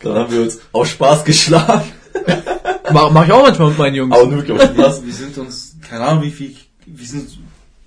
Dann haben wir uns aus Spaß geschlagen. Mach, mach ich auch manchmal mit meinen Jungs. Aber nur wirklich aus Spaß. Wir sind uns, keine Ahnung wie viel, wir sind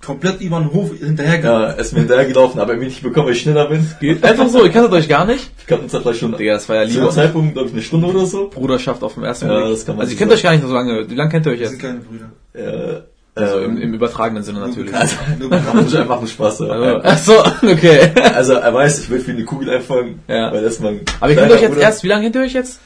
komplett über den Hof hinterhergegangen. Ja, er ist mir hinterhergelaufen, aber er nicht bekommen, weil ich schneller bin. Geht einfach so, ihr kanntet euch gar nicht. Wir kannten uns da vielleicht schon Digga, das war ja lieber Zeitpunkt, glaube ich, eine Stunde oder so. Bruderschaft auf dem ersten Ja, Blick. das kann man also so ihr kennt sagen. euch gar nicht so lange. Wie lange kennt ihr euch Wir jetzt? sind keine Brüder. Äh, Also Ähm, im, im übertragenen Sinne natürlich. Also, Nur man bekannt. einfach einen Spaß. Also, ach so, okay. Also er weiß, ich will für eine Kugel einfangen, Ja. weil das man. Aber ihr kennt euch jetzt erst, wie lange kennt ihr euch jetzt?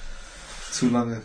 Zu lange.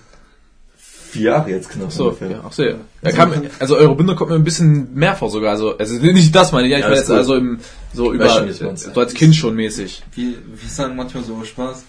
Vier Jahre jetzt knapp So, ungefähr. ja, ach so, ja. ja kam, also eure Bindung kommt mir ein bisschen mehr vor sogar. Also, also nicht das meine ich, ja, ich Ja, jetzt gut. also im, so über, weiß schon, wie so als Kind schon mäßig. Wir, wir sagen manchmal so Spaß,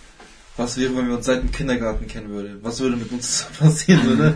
was wäre, wenn wir uns seit dem Kindergarten kennen würden? Was würde mit uns passieren würde?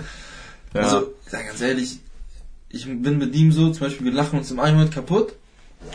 Ja. Also, sag ganz ehrlich, ich bin mit ihm so, zum Beispiel, wir lachen uns im einen Moment kaputt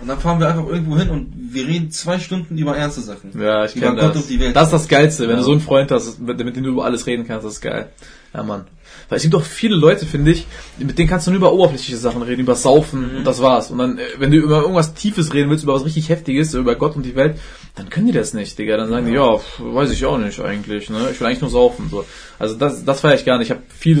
und dann fahren wir einfach irgendwo hin und wir reden zwei Stunden über ernste Sachen. Ja, ich Über kenne Gott das. und die Welt. Das ist das Geilste, wenn Ja. du so einen Freund hast, mit, mit dem du über alles reden kannst, das ist geil. Ja, Mann. Weil es gibt doch viele Leute, finde ich, mit denen kannst du nur über oberflächliche Sachen reden, über Saufen Mhm. und das war's. Und dann, äh, wenn du über irgendwas Tiefes reden willst, über was richtig Heftiges, über Gott und die Welt, dann können die das nicht, Digga. Dann sagen die, ja, pf, weiß ich auch nicht eigentlich, ne? Ich will eigentlich nur saufen, so. Also das, das feier ich gar nicht. Ich habe viele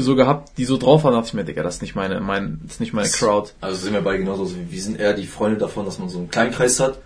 so gehabt, die so drauf waren, dachte ich mir, Digga, das ist nicht meine, mein, das ist nicht meine Crowd. Also sind wir beide genauso. Also Wir sind eher die Freunde davon, dass man so einen kleinen Kreis hat,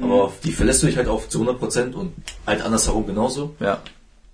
aber auf die verlässt du dich halt auf zu 100% und halt andersherum genauso. Ja.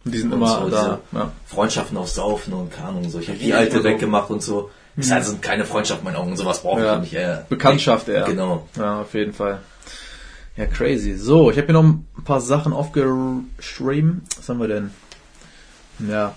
Und die sind Und immer so da. Ja. Freundschaften auf Saufen und keine Ahnung, so. Ich habe die Ja, alte also- weggemacht und so. Ist halt so keine Freundschaft in meinen Augen. Sowas brauche Ja. ich nicht eher. Bekanntschaft eher. Genau. Ja, auf jeden Fall. Ja, crazy. So, ich habe hier noch ein paar Sachen aufgeschrieben. Was haben wir denn? Ja.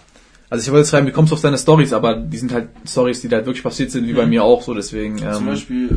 Also ich wollte schreiben, wie kommst du auf deine Stories, aber die sind halt Stories, die da halt wirklich passiert sind, wie bei mir auch so, deswegen. Ähm, Zum Beispiel,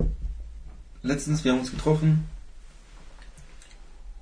äh, letztens, wir haben uns getroffen,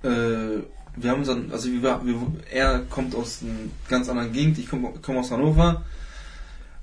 äh, wir haben uns dann, also wir, wir, er kommt aus einer ganz anderen Gegend, ich komme komm aus Hannover,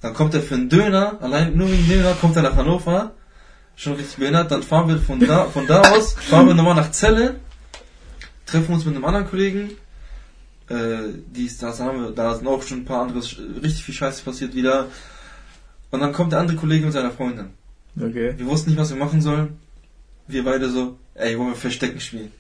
dann kommt er für einen Döner, allein nur wegen Döner kommt er nach Hannover, schon richtig behindert, dann fahren wir von da, von da aus, fahren wir nochmal nach Celle, treffen uns mit einem anderen Kollegen, äh, dies, das haben wir, da sind auch schon ein paar andere, richtig viel Scheiße passiert wieder, und dann kommt der andere Kollege mit seiner Freundin. okay. Wir wussten nicht, was wir machen sollen. Wir beide so, ey, wollen wir Verstecken spielen?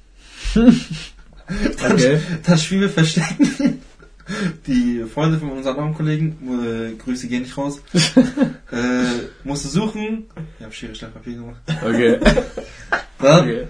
dann, Okay. dann spielen wir Verstecken. Die Freunde von unseren anderen Kollegen, äh, Grüße gehen nicht raus, äh, musste suchen. Wir haben Schere, Stein, Papier gemacht. Okay. Dann, okay.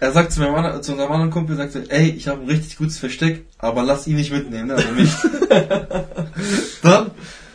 er sagt zu, meinem, anderen- zu unserem anderen Kumpel, sagt so, ey, ich habe ein richtig gutes Versteck, aber lass ihn nicht mitnehmen, ne? also mich. Dann,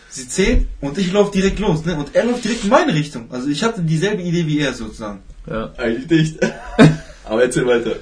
sie zählt und ich laufe direkt los, ne? und er läuft direkt in meine Richtung. Also ich hatte dieselbe Idee wie er sozusagen. Ja. Eigentlich nicht. aber erzähl weiter.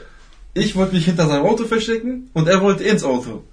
Ich wollte mich hinter seinem Auto verstecken und er wollte ins Auto.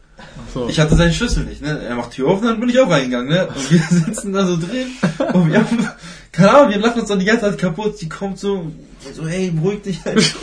So. Ich hatte seinen Schlüssel nicht, ne? Er macht Tür auf und dann bin ich auch reingegangen, ne? Und wir sitzen da so drin und wir haben, keine Ahnung, wir lachen uns dann die ganze Zeit kaputt. Die kommt so, so, hey, beruhig dich halt.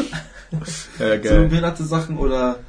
ja, So geil. behinderte Sachen oder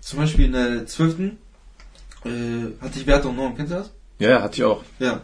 zum Beispiel in der 12. Äh, hatte ich Werte und Norm, kennst du das? Ja, ja, hatte ich auch. Ja.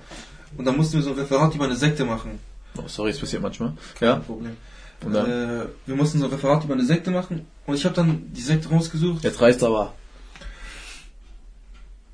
Und dann mussten wir so ein Referat über eine Sekte machen. Oh, sorry, es passiert manchmal. Ja. Kein Problem. Und dann? Äh, wir mussten so ein Referat über eine Sekte machen und ich habe dann die Sekte rausgesucht. Jetzt reicht's aber.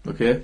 Okay.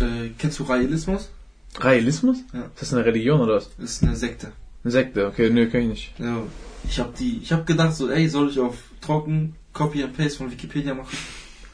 Äh, kennst du Raelismus? Realismus? Ja. Ist das eine Religion oder was? Das ist eine Sekte. Eine Sekte? Okay, nö, kenn ich nicht. Ja, ich habe die, ich habe gedacht so, ey, soll ich auf trocken Copy and Paste von Wikipedia machen?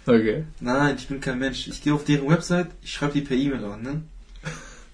Okay. Nein, ich bin kein Mensch. Ich gehe auf deren Website, ich schreibe die per E-Mail an, ne?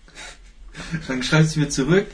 Dann schreibt sie mir zurück.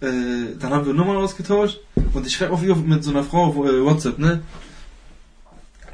Äh, dann haben wir Nummern ausgetauscht und ich schreibe auf ihr mit so einer Frau auf äh, WhatsApp, ne?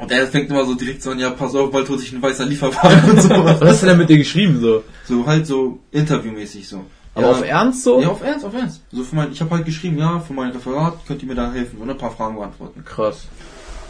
Und er fängt immer so direkt so an, ja, pass auf, bald holt sich ein weißer Lieferwagen und so. Was hast du denn mit dir geschrieben so? So halt so interviewmäßig so. Aber ja, auf Ernst so? Ja, auf Ernst, auf Ernst. So für mein, ich habe halt geschrieben, ja, für mein Referat könnt ihr mir da helfen und ein paar Fragen beantworten. Krass.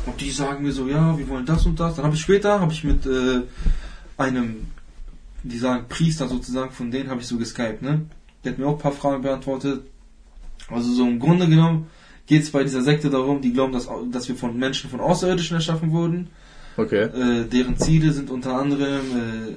Und die sagen mir so, ja, wir wollen das und das. Dann habe ich später, habe ich mit äh, einem, die sagen Priester sozusagen, von denen habe ich so geskypt, ne? Der hat mir auch ein paar Fragen beantwortet. Also so im Grunde genommen geht es bei dieser Sekte darum, die glauben, dass, dass wir von Menschen von Außerirdischen erschaffen wurden. Okay. Äh, deren Ziele sind unter anderem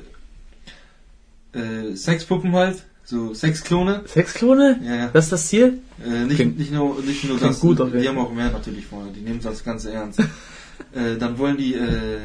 äh, äh, Sexpuppen halt, so Sexklone. Sexklone? Ja, ja. Das ist das Ziel? Äh, nicht, Klingt- nicht nur, nicht nur das. gut jeden die haben auch mehr natürlich vorne. Die nehmen das Ganze ernst. äh, dann wollen die äh,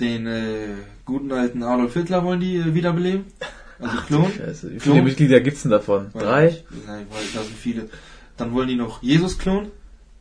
den äh, guten alten Adolf Hitler wollen die äh, wiederbeleben. Also Klon. Scheiße. Wie Klon? viele Mitglieder gibt's denn davon? Drei? Nein, weil da sind viele. Dann wollen die noch Jesus klonen.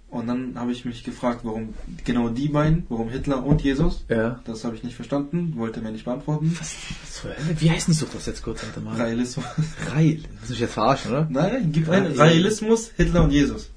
Und dann habe ich mich gefragt, warum genau die beiden, warum Hitler und Jesus. Ja. Das habe ich nicht verstanden, wollte mir nicht beantworten. Was, was zur Hölle? Wie heißt denn so das jetzt kurz? Warte mal. Raelismus. Rail. Das mich jetzt verarschen, oder? Nein, gib ein Rael- Raelismus, Hitler und Jesus.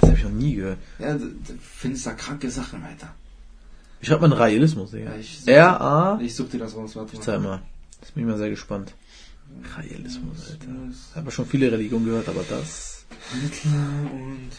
Das habe ich noch nie gehört. Ja, d- d- findest da kranke Sachen, Alter. Wie schreibt man Realismus, Digga? Ja, ich- R-A... Ich such dir das raus, warte Ich mal. zeig mal. Jetzt bin ich mal sehr gespannt. Realismus, Alter. Ich habe schon viele Religionen gehört, aber das. Hitler und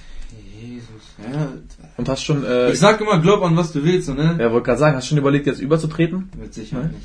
Jesus. Ja, Und hast schon, äh, ich sag immer, glaub an was du willst, ne? ja, wollte gerade sagen, hast du schon überlegt, jetzt überzutreten? Mit Sicherheit Ne?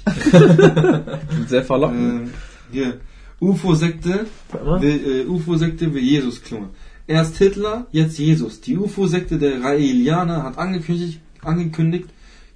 nicht. Sehr verlockend. Ähm, hier, UFO-Sekte will, äh, UFO-Sekte will Jesus klonen. Erst Hitler, jetzt Jesus. Die UFO-Sekte der Raelianer hat angekündigt, angekündigt,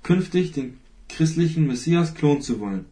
künftig den christlichen Messias klonen zu wollen.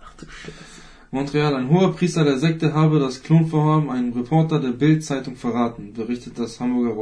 Ach du Scheiße. Montreal, ein hoher Priester der Sekte habe das Klonvorhaben einem Reporter der Bild-Zeitung verraten, berichtet das Hamburger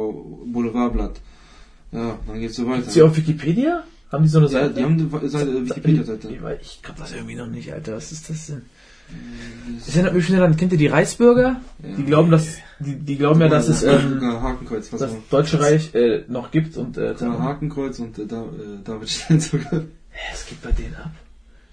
Boulevardblatt. Ja, dann geht's so weiter. Ist die auf Wikipedia? Haben die so eine ja, Seite? die haben eine Seite, Wikipedia-Seite. Ich, glaub das irgendwie noch nicht, Alter. Was ist das denn? Das erinnert mich schon daran, kennt ihr die Reichsbürger? Ja. Die glauben, dass, die, die glauben ja, dass es, ähm, Sogar Hakenkreuz, was das. Deutsche Reich, äh, noch gibt und, äh, Hakenkreuz und äh, da, äh, David Stein sogar. Hä, es gibt bei denen ab.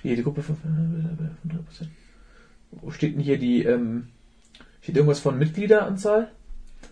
Jede Gruppe von 100%. Wo steht denn hier die, ähm, steht irgendwas von Mitgliederanzahl?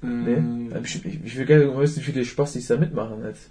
Nee. Ähm, Ja, bestimmt nicht. Ich will gerne wissen, wie viele Spastis da mitmachen jetzt.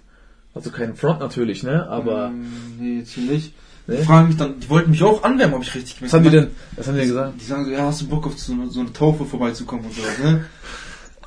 Also kein Front natürlich, ne? Aber, ähm, nee, jetzt hier nicht. Nee? Die fragen mich dann, die wollten mich auch anwärmen, ob ich richtig was haben die denn, was haben die denn gesagt? Die sagen so, ja, hast du Bock auf so, eine- so eine Taufe vorbeizukommen und sowas, ne?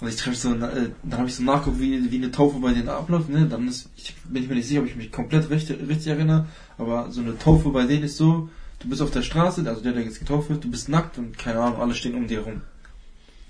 Und ich treffe so, äh, dann habe ich so nachguckt, wie, wie eine Taufe bei denen abläuft, ne? Dann ist, ich bin ich mir nicht sicher, ob ich mich komplett richtig, richtig erinnere, aber so eine Taufe bei denen ist so, du bist auf der Straße, also der, der jetzt getauft wird, du bist nackt und keine Ahnung, alle stehen um dir rum.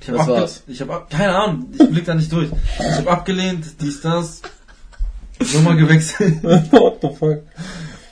Ich hab abge- war's. Ich habe keine Ahnung, ich blick da nicht durch. Ich habe abgelehnt, dies, das, Nummer gewechselt. What the fuck?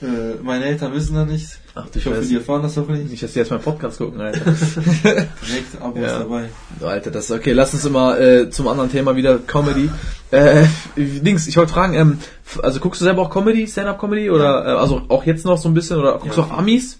Äh, meine Eltern wissen da nicht. Ach du Ich hoffe, die erfahren das auch nicht. Dass die jetzt meinen Podcast gucken, Alter. Direkt Abo ist Ja. dabei. Alter, das ist okay. Lass uns immer äh, zum anderen Thema wieder Comedy. Äh, Dings, ich wollte fragen, ähm, also guckst du selber auch Comedy, Stand-up-Comedy oder äh, also auch jetzt noch so ein bisschen oder guckst Ja. du auch Amis?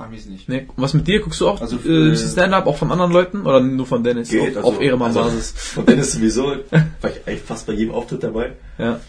Amis nicht. Nee, und was mit dir? Guckst du auch Also, äh, Stand-up auch von anderen Leuten oder nur von Dennis? Geht, auf, also- auf Ehrenmann-Basis. Von Dennis sowieso, war ich eigentlich fast bei jedem Auftritt dabei. ja.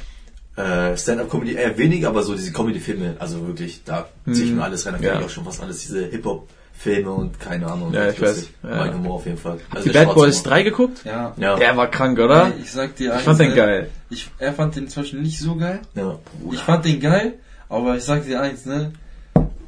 Äh, Stand-up-Comedy eher weniger, aber so diese Comedy-Filme, also wirklich, da ziehe ich mir alles rein, da kenne Ja. ich auch schon fast alles, diese Hip-Hop-Filme und keine Ahnung. Ja, ich weiß. Ja. Mein Humor auf jeden Fall. Also Die Bad Boys schwarze 3 geguckt? Ja. Ja. Der war krank, oder? Ey, Ich sag dir Ich fand den geil. Ich, er fand den zum Beispiel nicht so geil. ja. Ich fand den geil, aber ich sag dir eins, ne?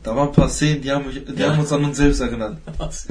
Da waren ein paar Szenen, die haben, mich, die Ja. haben uns an uns selbst erinnert. Was?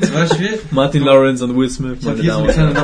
Zum Beispiel, Martin Lawrence und Will Smith, ich meine Damen und Herren.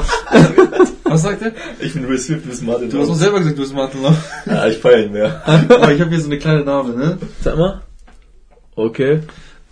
Was sagt er? Ich bin Will Smith, du bist Martin Du hast Lawrence. selber gesagt, du bist Martin Love. Ja, ich feiere ihn mehr. Aber ich habe hier so eine kleine Narbe, ne? Sag mal. Okay.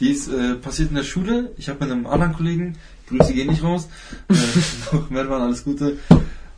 Die ist äh, passiert in der Schule. Ich habe mit einem anderen Kollegen, Grüße gehen nicht raus, äh, noch Melvan, alles Gute,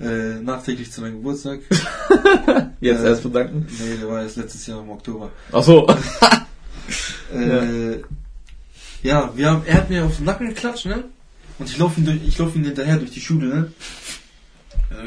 äh, nachträglich zu deinem Geburtstag. Jetzt Äh, erst bedanken. Nee, der war erst letztes Jahr im Oktober. Ach so. Äh, ja, wir haben, er hat mir auf den Nacken geklatscht, ne? Und ich laufe ihn, ich lauf ihn hinterher durch die Schule, ne?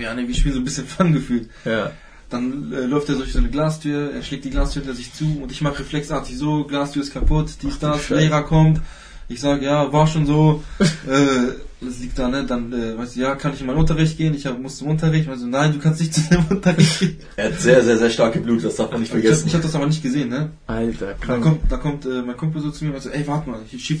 Ja, ne, wir spielen so ein bisschen Fun gefühlt. ja. Dann äh, läuft er durch so eine Glastür, er schlägt die Glastür hinter sich zu und ich mache reflexartig so, Glastür ist kaputt, dies, das, Scheiße. Lehrer kommt. Ich sage, ja, war schon so, äh, das liegt da, ne? Dann, äh, weißt du, ja, kann ich in meinen Unterricht gehen? Ich hab, muss zum Unterricht. Also, nein, du kannst nicht zu dem Unterricht gehen. Er hat sehr, sehr, sehr starke Blut, das darf man nicht Ich hab, vergessen. ich hab das aber nicht gesehen, ne? Alter, Dann krank. kommt, dann kommt äh, mein Kumpel so zu mir und sagt, ey, warte mal, ich schieb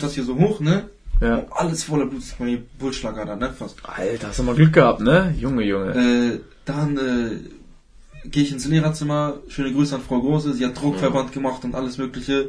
das hier so hoch, ne? Ja. Und alles voller Blut, ist meine Pulsschlagader, ne? Fast. Alter, hast du mal Glück gehabt, ne? Junge, Junge. Äh, dann äh, gehe ich ins Lehrerzimmer, schöne Grüße an Frau Große, sie hat Druckverband gemacht und alles mögliche.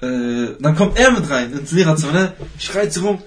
Äh, dann kommt er mit rein ins Lehrerzimmer, ne? Schreit so rum,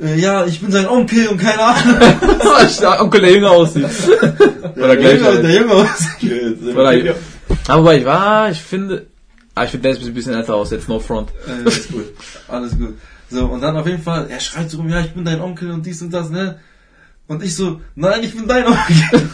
äh, ja, ich bin sein Onkel und keine Ahnung. der Onkel, der jünger aussieht. Oder der gleich. Junge, der Junge aus. Oder, aber wobei ich war, ich finde, ah, ich finde, der ist ein bisschen älter aus, jetzt no front. Äh, alles gut. Alles gut. So, und dann auf jeden Fall, er schreit so rum, ja, ich bin dein Onkel und dies und das, ne? Und ich so, nein, ich bin dein Onkel.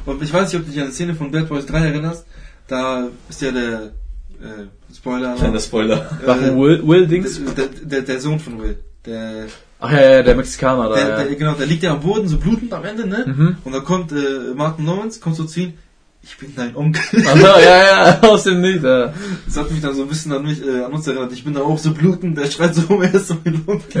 und ich weiß nicht, ob du dich an die Szene von Bad Boys 3 erinnerst. Da ist ja der, äh, Spoiler. Kleiner Spoiler. Äh, Will, Will Dings? der, der, der Sohn von Will. Der, Ach ja, ja, der Mexikaner da, der, ja. der, genau, der liegt ja am Boden, so blutend am Ende, ne? Mhm. Und da kommt äh, Martin Lawrence, kommt so zu ihm, ich bin dein Onkel. Ach ja, ja, aus dem Nicht, ja. Das hat mich dann so ein bisschen an mich, äh, an uns erinnert. Ich bin da auch so blutend, der schreit so rum, er ist so mein Onkel.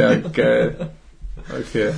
Ja, geil. Okay.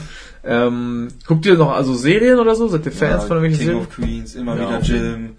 Ähm, guckt ihr noch also Serien oder so? Seid ihr Fans Ja, von irgendwelchen King Serien? of Queens, immer Ja, wieder Jim.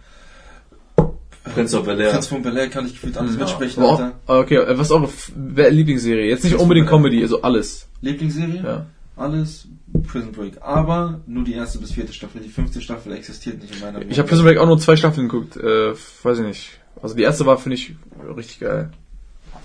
Prince of Bel-Air. Prinz von Bel-Air kann ich gefühlt alles Ja. mitsprechen, auch, Alter. okay, äh, was ist eure Lieblingsserie? Jetzt nicht Prinz unbedingt von Comedy, also alles. Lieblingsserie? Ja. Alles Prison Break. Aber nur die erste bis vierte Staffel. Die fünfte Staffel existiert nicht in meiner Ich habe Prison Break auch nur zwei Staffeln geguckt. Äh, weiß ich nicht. Also die erste war, finde ich, richtig geil.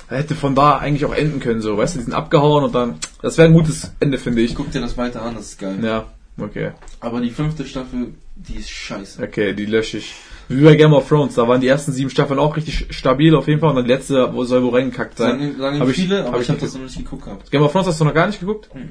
hätte von da eigentlich auch enden können, so, weißt du, die sind abgehauen und dann, das wäre ein gutes Ende, finde ich. Guck dir das weiter an, das ist geil. Ja, okay. Aber die fünfte Staffel, die ist scheiße. Okay, die lösche ich. Wie bei Game of Thrones, da waren die ersten sieben Staffeln auch richtig stabil auf jeden Fall und dann die letzte wo soll wohl reingekackt sein. Sagen, sagen Hab ich- viele, hab aber ich ich habe nicht das noch nicht geguckt gehabt. Game of Thrones hast du noch gar nicht geguckt? Hm.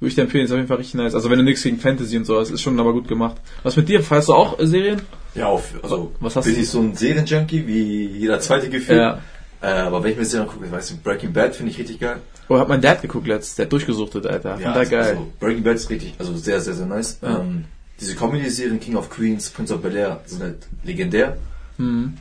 Würde ich dir empfehlen, ist auf jeden Fall richtig nice. Also wenn du nichts gegen Fantasy und so hast, ist schon aber gut gemacht. Was mit dir? Feierst du auch äh, Serien? Ja, auf, also, Was hast bin du? ich so ein Serienjunkie wie jeder zweite gefühlt. Ja. Äh, aber wenn ich mir Serien gucke, weißt du, Breaking Bad finde ich richtig geil. Oh, hat mein Dad geguckt letztens, der hat durchgesuchtet, Alter. Fand der geil. Also, Breaking Bad ist richtig, also sehr, sehr, sehr nice. Ja. Ähm, diese Comedy-Serien King of Queens, Prince of Bel-Air sind halt legendär. Mhm.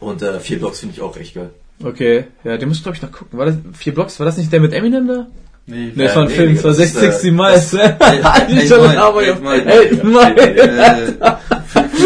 Und äh, vier Blocks finde ich auch echt geil. Okay, ja, den musst du glaube ich noch gucken. War das vier Blocks? War das nicht der mit Eminem da? Nee, Nee, das war ein nee, Film, nee, das war das ist, 60 äh, Miles. Eight Schon Mile, aber Eight Mile. Eight Mile. äh,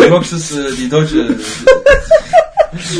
die Box ist äh, die deutsche.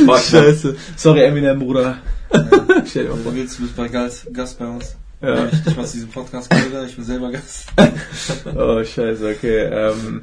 Fuck, Scheiße. Sorry, Eminem, Bruder. Stell dir mal Du vor. willst, du bist bei Gast, Gast bei uns. Ja. Ich, ich mach diesen Podcast gerade, ich bin selber Gast. Oh, scheiße, okay. Ähm,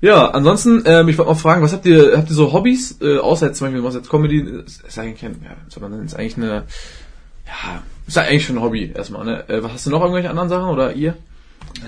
ja, ansonsten, ähm, ich wollte mal fragen, was habt ihr, habt ihr so Hobbys, äh, außer jetzt zum Beispiel, was jetzt Comedy, ist, ist eigentlich kein, ja, nennen, ist eigentlich eine, ja, ist eigentlich schon ein Hobby erstmal, ne? Äh, was hast du noch irgendwelche anderen Sachen oder ihr?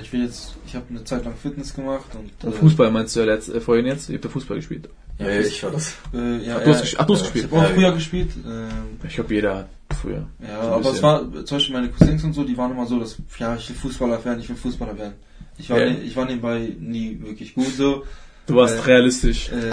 Ich will jetzt, ich habe eine Zeit lang Fitness gemacht und äh, Fußball meinst du ja letzt, äh, vorhin jetzt? Ihr habt ja Fußball gespielt. Ja, ja, ich war das. Äh, ja, Ach, du hast, ach, du hast gespielt. Ich habe auch früher ja. gespielt. Ähm, Ich glaube, jeder hat früher. ja, So aber es war zum Beispiel meine Cousins und so, die waren immer so, dass ja, ich will Fußballer werden, ich will Fußballer werden. Ich war, Ja. ne, ich war nebenbei nie wirklich gut so. Du warst Äh, realistisch. Äh,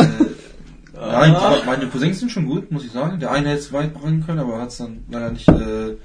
nein, die, meine Cousins sind schon gut, muss ich sagen. Der eine hätte es weit bringen können, aber hat es dann leider nicht. Äh, Hat er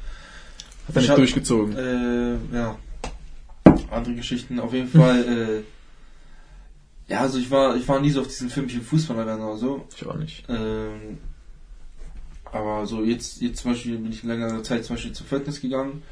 ich nicht hab- durchgezogen. äh, ja, andere Geschichten. Auf jeden Fall. Äh, ja, also ich war, ich war nie so auf diesen Film, ich will Fußballer werden oder so. Ich auch nicht. Ähm, aber so jetzt, jetzt zum Beispiel bin ich längere Zeit zum Beispiel zur Fitness gegangen.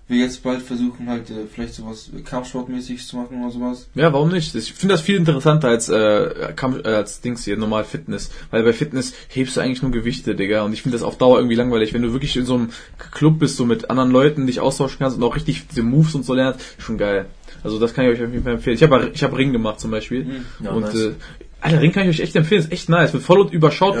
Will jetzt bald versuchen halt äh, vielleicht sowas Kampfsportmäßiges zu machen oder sowas. Ja, warum nicht? Ich finde das viel interessanter als, äh, Kampf, äh, als Dings hier, normal Fitness. Weil bei Fitness hebst du eigentlich nur Gewichte, Digga. Und ich finde das auf Dauer irgendwie langweilig. Wenn du wirklich in so einem Club bist, so mit anderen Leuten dich austauschen kannst und auch richtig diese Moves und so lernst, schon geil. Also das kann ich euch auf jeden Fall empfehlen. Ich habe ich hab Ring gemacht zum Beispiel. Mhm. Ja, und nice. äh, Alter, Ring kann ich euch echt empfehlen. Ist echt nice. Wird voll überschaut, Ja,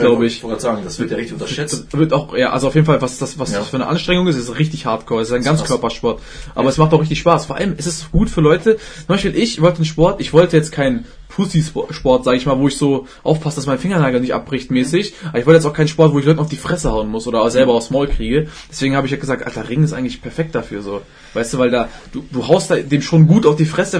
glaube ich. Ich wollte gerade sagen, das wird ja richtig unterschätzt. Das wird auch, ja, also auf jeden Fall, was das, was Ja. das für eine Anstrengung ist, ist richtig hardcore. Es ist ein. Ganzkörpersport. Aber es macht auch richtig Spaß. Vor allem ist es gut für Leute. Zum Beispiel ich wollte einen Sport, ich wollte jetzt keinen Pussy-Sport, sag ich mal, wo ich so aufpasse, dass mein Fingernagel nicht abbricht mäßig. Aber ich wollte jetzt auch keinen Sport, wo ich Leuten auf die Fresse hauen muss oder selber aufs Maul kriege. Deswegen habe ich ja gesagt, Alter, Ring ist eigentlich perfekt dafür so. Weißt du, weil da, du, du haust da dem schon gut auf die Fresse,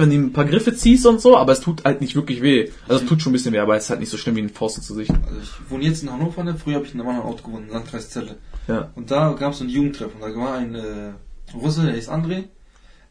wenn du ihm ein paar Griffe ziehst und so, aber es tut halt nicht wirklich weh. Also es tut schon ein bisschen weh, aber es ist halt nicht so schlimm wie ein Pfosten zu sich. Also ich wohne jetzt in Hannover, ne? früher habe ich in einem anderen Ort gewohnt, in Landkreis Celle. Ja. Und da gab es so ein Jugendtreffen. Da war ein äh, Russe, der hieß André.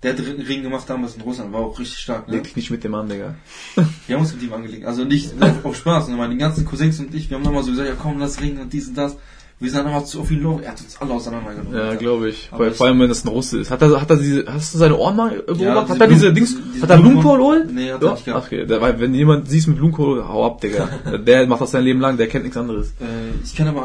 Der hat Ring gemacht damals in Russland, war auch richtig stark. Ne? Leg dich nicht mit dem an, Digga. Wir haben uns mit ihm angelegt. Also nicht auf, auf Spaß, sondern meine ganzen Cousins und ich, wir haben dann mal so gesagt, ja komm, lass ringen und dies und das. Wir sind einfach zu viel los. Er hat uns alle auseinandergenommen. Ja, glaube ich. Aber Vor, allem, wenn das ein Russe ist. Hat er, hat er diese, hast du seine Ohren mal beobachtet? Ja, hat er diese Dings, diese hat er Blumenkohl Blumenkohl- geholt? Nee, hat er ja? nicht gehabt. Ach, okay. Weil, wenn jemand siehst mit Blumenkohl, hau ab, Digga. der macht das sein Leben lang, der kennt nichts anderes. Äh, ich kenne aber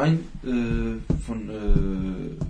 einen äh, von, äh,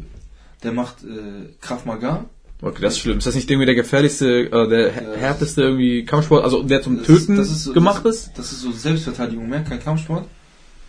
der macht äh, Krav Maga. Okay, das ist schlimm. Ist das nicht irgendwie der gefährlichste, äh, der Ja. härteste irgendwie Kampfsport, also der zum Das Töten ist- das ist so- gemacht das, ist? Das ist so Selbstverteidigung mehr, kein Kampfsport.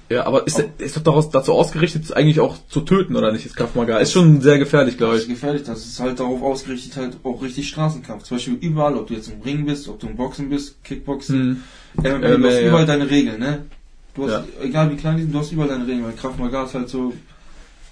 Ja, aber ist, der, ist doch daraus, dazu ausgerichtet, eigentlich auch zu töten, oder nicht? Ist Krav Maga. Ist schon sehr gefährlich, glaube Das ist ich. gefährlich, das ist halt darauf ausgerichtet, halt auch richtig Straßenkampf. Zum Beispiel überall, ob du jetzt im Ring bist, ob du im Boxen bist, Kickboxen, Hm. MMA, MMA, du hast ja. überall deine Regeln, ne? Du hast, Ja. egal wie klein die sind, du hast überall deine Regeln, weil Kraft Maga ist halt so,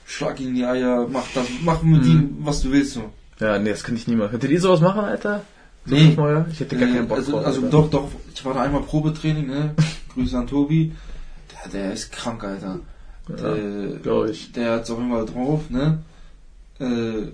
schlag ihn in die Eier, mach das, mach mit Mhm. ihm, was du willst, so. Ja, nee, das könnte ich niemals. Könntet ihr sowas machen, Alter? So Nee. Ich hätte gar keinen Bock also, drauf. also doch, doch, ich war da einmal Probetraining, ne? Grüße an Tobi. Der, der ist krank, Alter. Der, glaube ich. der hat's auf jeden Fall drauf, ne? Äh,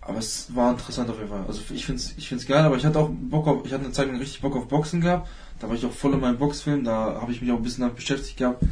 aber es war interessant auf jeden Fall. Also ich find's, ich find's geil, aber ich hatte auch Bock auf, ich hatte eine Zeit lang richtig Bock auf Boxen gehabt. Da war ich auch voll in meinem Boxfilm, da habe ich mich auch ein bisschen damit beschäftigt gehabt.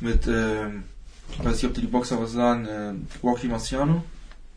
Mit, ähm, ich weiß nicht, ob die die Boxer was sagen, äh, Rocky Marciano.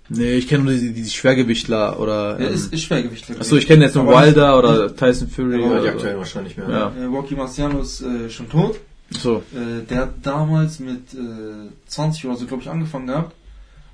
Nee, ich kenne nur die, die Schwergewichtler oder. Der ähm, ist, ist Schwergewichtler. Achso, ich kenne jetzt nur Wilder oder Tyson Fury Ja, oder die so. aktuell wahrscheinlich mehr. Ja. Äh, Rocky Marciano ist äh, schon tot. So. Äh, der hat damals mit äh, 20 oder so, glaube ich, angefangen gehabt.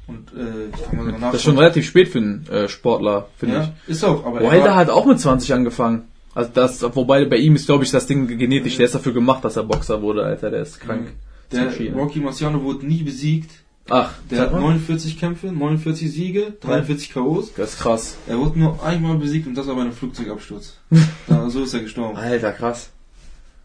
Und äh, ich kann mal nachschauen. Das ist schon relativ spät für einen äh, Sportler, finde ja, ist auch, aber ich. er Wilder war- hat auch mit 20 angefangen. Also das, wobei bei ihm ist, glaube ich, das Ding genetisch. Der ist dafür gemacht, dass er Boxer wurde, Alter. Der ist krank. Der Maschine. Rocky Marciano wurde nie besiegt Ach, Der hat mal. 49 Kämpfe, 49 Siege, 43 K.O.s. Das ist krass. Er wurde nur einmal besiegt und das war bei einem Flugzeugabsturz. ja, so ist er gestorben. Alter, krass.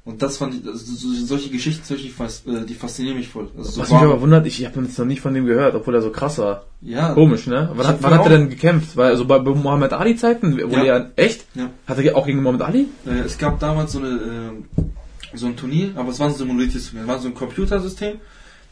Und das fand ich, also so, solche Geschichten, solche, äh, die faszinieren mich voll. Also so Was mich warm. aber wundert, ich habe jetzt noch nicht von dem gehört, obwohl er so krass war. ja, Komisch, ne? Wann, hat, wann hat er denn gekämpft? Weil, also bei, bei Muhammad Ali Zeiten, wo Ja. er, echt? Ja. Hat er auch gegen Muhammad Ali? Äh, es gab damals so eine äh, so ein Turnier, aber es war ein simuliertes Turnier. Es war so ein Computersystem.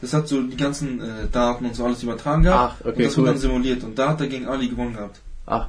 Das hat so die ganzen äh, Daten und so alles übertragen gehabt. Ach, okay, und das cool. wurde dann simuliert. Und da hat er gegen Ali gewonnen gehabt. Ach.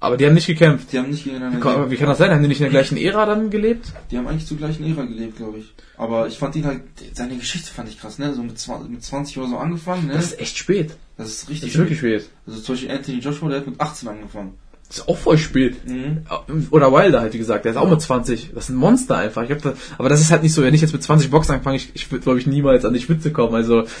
Aber die haben nicht gekämpft. Die haben nicht gegeneinander Wie, kann- wie kann das sein? Haben die nicht in der gleichen Ära dann gelebt? Die haben eigentlich zur gleichen Ära gelebt, glaube ich. Aber ich fand ihn halt, seine Geschichte fand ich krass, ne? So mit 20, mit 20 oder so angefangen, ne? Das ist echt spät. Das ist Das richtig ist wirklich spät. Also zum Beispiel Anthony Joshua, der hat mit 18 angefangen. Das ist auch voll spät. Mhm. Oder Wilder halt, wie gesagt, der ist auch mit 20. Das ist ein Monster einfach. Ich hab da, aber das ist halt nicht so, wenn ich jetzt mit 20 Boxen anfange, ich, ich würde, glaube ich, niemals an die Spitze kommen. Also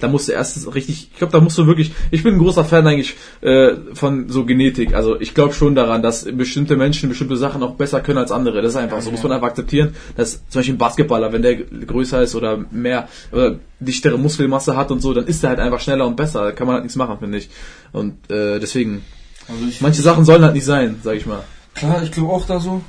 da musst du erst richtig, ich glaube, da musst du wirklich, ich bin ein großer Fan eigentlich äh, von so Genetik. Also ich glaube schon daran, dass bestimmte Menschen bestimmte Sachen auch besser können als andere. Das ist einfach so, muss man einfach akzeptieren. Dass zum Beispiel ein Basketballer, wenn der größer ist oder mehr oder dichtere Muskelmasse hat und so, dann ist er halt einfach schneller und besser. Da kann man halt nichts machen, finde ich. Und äh, deswegen, Also manche Sachen sollen halt nicht sein, sag ich mal. Klar, ich glaube auch da so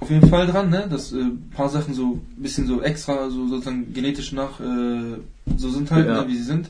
auf jeden Fall dran, ne? Dass äh, ein paar Sachen so ein bisschen so extra, so sozusagen genetisch nach äh, so sind halt, Ja. ne, wie sie sind.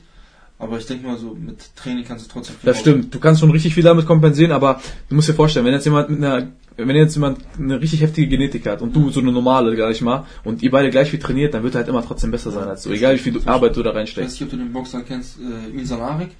Aber ich denke mal so, mit Training kannst du trotzdem viel Das stimmt. Du kannst schon richtig viel damit kompensieren, aber du musst dir vorstellen, wenn jetzt jemand mit einer, wenn jetzt jemand eine richtig heftige Genetik hat und du so eine normale, sag ich mal, und ihr beide gleich viel trainiert, dann wird er halt immer trotzdem besser sein als du, egal wie viel Arbeit du da Ich weiß reinsteckst. nicht, ob du den Boxer kennst, äh, Ilsan Arik.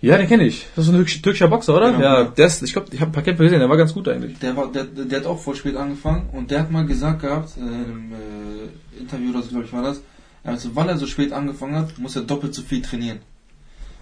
Ja, den kenne ich. Das ist ein türkisch- türkischer Boxer, oder? Genau, ja, ja. der ist, ich glaube, ich habe ein paar Kämpfe gesehen, der war ganz gut eigentlich. Der war, der, der hat auch voll spät angefangen und der hat mal gesagt gehabt, äh, in einem äh, Interview oder so, glaube ich, war das, er hat so, weil er so spät angefangen hat, muss er doppelt so viel trainieren.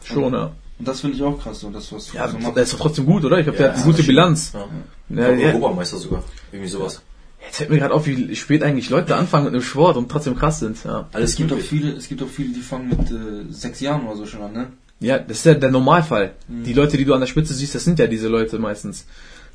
Schon, ja. Und das finde ich auch krass, so, dass du was Ja, so der ist doch trotzdem gut, oder? Ich glaube, der hat eine gute Bilanz. Ja. Ja, Ja, ja. Europameister sogar. Irgendwie sowas. Jetzt fällt mir gerade auf, wie spät eigentlich Leute anfangen mit einem Sport und trotzdem krass sind. Ja, Alles Es gibt auch viele, es gibt auch viele, die fangen mit äh, sechs Jahren oder so schon an, ne? Ja das ist ja der Normalfall. Mhm. Die Leute, die du an der Spitze siehst, das sind ja diese Leute meistens.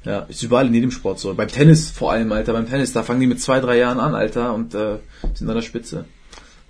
Ja, ist überall in jedem Sport so. Beim Tennis vor allem, Alter. Beim Tennis, da fangen die mit zwei, drei Jahren an, Alter, und äh, sind an der Spitze.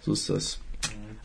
So ist das.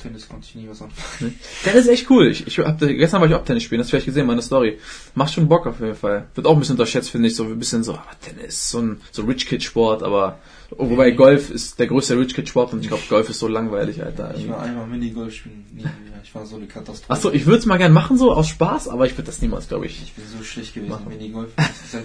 Tennis konnte ich nie was anfangen. Tennis ist echt cool. Ich, ich hab, gestern war ich auch Tennis spielen, das hast du vielleicht gesehen, meine Story. Macht schon Bock auf jeden Fall. Wird auch ein bisschen unterschätzt, finde ich, so ein bisschen so, ah, Tennis, so ein so Rich Kid Sport, aber wobei Golf ist der größte Rich Kid Sport und ich glaube, Golf ist so langweilig, Alter. Ich war einmal Minigolf spielen, nie wieder. Ich war so eine Katastrophe. Achso, ich würde es mal gern machen, so aus Spaß, aber ich würde das niemals, glaube ich. Ich bin so schlecht gewesen Machen. Minigolf.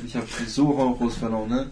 Ich, habe so horrorlos verloren, ne?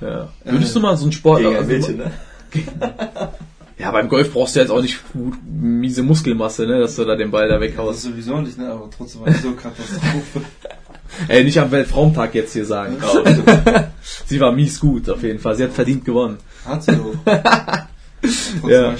Ja. Würdest du mal so einen Sport. Gegen ein also- Mädchen, ne? Ja, beim Golf brauchst du jetzt auch nicht gut, miese Muskelmasse, ne, dass du da den Ball da Das ist weghaust. sowieso nicht, ne? Aber trotzdem war so Katastrophe. Ey, nicht am Weltfrauentag jetzt hier sagen. Sie war mies gut, auf jeden Fall. Sie hat verdient gewonnen. Hat sie auch. Trotzdem Ja.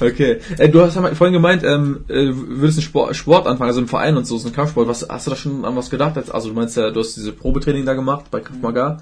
Okay. Ey, du hast ja vorhin gemeint, ähm, äh, du würdest einen Sport, Sport anfangen, also im Verein und so, so ein Kampfsport. Was, hast du da schon an was gedacht? Als- Also du meinst ja, du hast diese Probetraining da gemacht bei Krav Maga.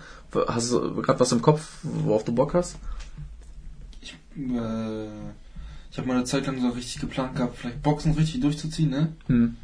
Hast du gerade was im Kopf, worauf du Bock hast? Ich, äh, ich habe mal eine Zeit lang so richtig geplant gehabt, vielleicht Boxen richtig durchzuziehen, ne? Hm.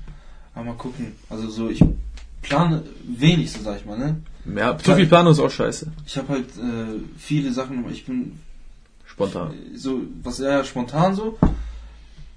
Aber mal gucken. Also so, ich plane wenig, so sag ich mal, ne? Ja, zu viel Planung ist auch scheiße. Ich habe halt äh, viele Sachen, ich bin Spontan. so, was eher spontan so.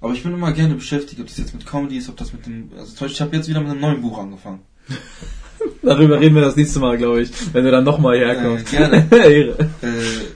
Aber ich bin immer gerne beschäftigt, ob das jetzt mit Comedy ist, ob das mit dem. Also zum Beispiel, ich habe jetzt wieder mit einem neuen Buch angefangen. Darüber reden wir das nächste Mal, glaube ich, wenn du dann nochmal hierher kommst. Äh, gerne. Ehre. Äh,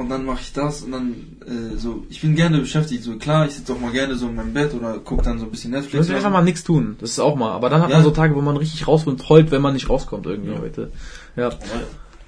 und dann mache ich das und dann äh, so, ich bin gerne beschäftigt. So klar, ich sitze auch mal gerne so in meinem Bett oder gucke dann so ein bisschen Du Netflix. musst einfach mal nichts tun. Das ist auch mal. Aber dann hat Ja. man so Tage, wo man richtig raus und heult, wenn man nicht rauskommt irgendwie Ja. heute. Ja,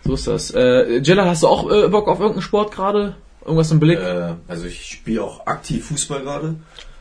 so ist das. Äh, Jella, hast du auch äh, Bock auf irgendeinen Sport gerade? Irgendwas im Blick? Äh, also ich spiele auch aktiv Fußball gerade.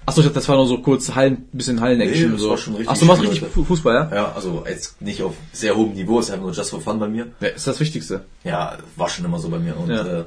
Achso, ich dachte, das war nur so kurz Hallen, bisschen Hallen-Action. Nee, das so. war schon richtig Achso, du machst Spiel richtig Fußball, ja? Ja, also jetzt nicht auf sehr hohem Niveau, ist einfach nur just for fun bei mir. ja? Ist das Wichtigste. Ja, war schon immer so bei mir. Und Ja. äh,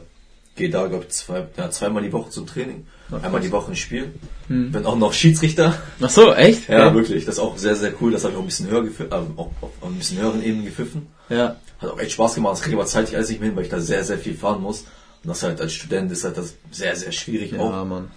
gehe da, glaube ich, zwei, ja, zweimal die Woche zum Training. Ja, Einmal die Woche ein Spiel. Hm. Bin auch noch Schiedsrichter. Achso, echt? Ja, wirklich. Das ist auch sehr, sehr cool. Das habe ich auch ein bisschen höher gepfiffen, äh, auch auf ein bisschen höheren Ebenen gepfiffen. Ja. Hat auch echt Spaß gemacht. Das kriege ich aber zeitlich alles nicht mehr hin, weil ich da sehr, sehr viel fahren muss. Und das halt als Student ist halt das sehr, sehr schwierig auch. Ja, Mann.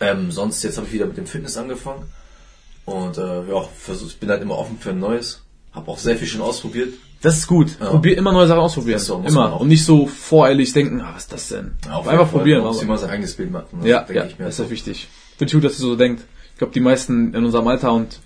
Ähm, sonst, jetzt habe ich wieder mit dem Fitness angefangen. Und äh, ja, versuch, ich bin halt immer offen für ein Neues. Hab auch sehr viel schon ausprobiert. Das ist gut. Ja. Probier immer neue Sachen ausprobieren. Das so, immer. Und nicht so voreilig denken, ah, was ist das denn? Auf Einfach jeden Fall. probieren. Man muss immer sein eigenes Bild machen. ne? Ja, denke ja, ich mir. das ist ja wichtig. Finde ich gut, dass du so denkt. glaube, die meisten in unserem Alter und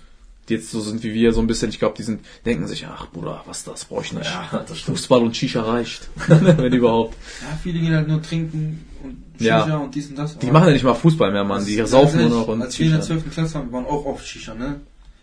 die jetzt so sind wie wir, so ein bisschen, ich glaube, die sind, denken sich, ach Bruder, was das brauche ich nicht. Ja, das stimmt. Fußball und Shisha reicht. Wenn überhaupt. Ja, viele gehen halt nur trinken und Ja. Shisha und dies und das. Die machen ja nicht mal Fußball mehr, Mann. Die saufen nur noch und Als wir in der Shisha. 12. Klasse waren, wir waren auch oft Shisha, ne?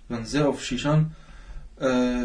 Wir waren sehr oft Shishan. Äh,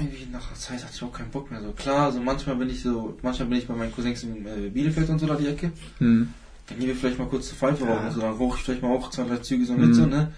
irgendwie nach der Zeit hatte ich auch keinen Bock mehr. So klar, so manchmal bin ich so, manchmal bin ich bei meinen Cousins in äh, Bielefeld und so da die Ecke. Hm. Dann gehen wir vielleicht mal kurz zur Pfeife Ja. rauchen so, dann rauche ich vielleicht mal auch zwei, drei Züge so mit Mhm. so, ne?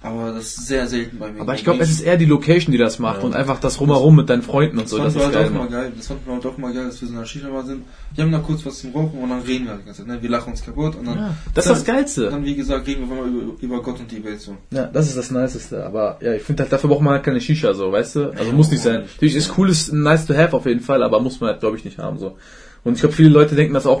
Aber das ist sehr selten bei mir. Aber ich glaube, es ist eher die Location, die das macht Ja. und einfach das rumherum mit deinen Freunden und das so. Das wir ist geil, mal geil. Das fanden wir halt auch mal geil, dass wir so in der Shisha mal sind. Wir haben da kurz was zum Rauchen und dann reden wir halt die ganze Zeit, ne? Wir lachen uns kaputt und dann, Ja, das ist das Geilste. dann wie gesagt, reden wir mal über, über Gott und die Welt so. Ja, das ist das Niceste. Aber ja, ich finde halt, dafür braucht man halt keine Shisha, so, weißt du? Also muss nicht sein. Natürlich ist cool, ist nice to have auf jeden Fall, aber muss man halt, glaube ich, nicht haben, so. Und ich glaube, viele Leute denken das auch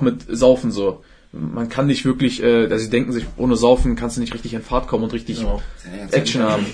mit Saufen so. Man kann nicht wirklich, äh, also sie denken sich, ohne Saufen kannst du nicht richtig in Fahrt kommen und richtig Genau. Ja, Action haben.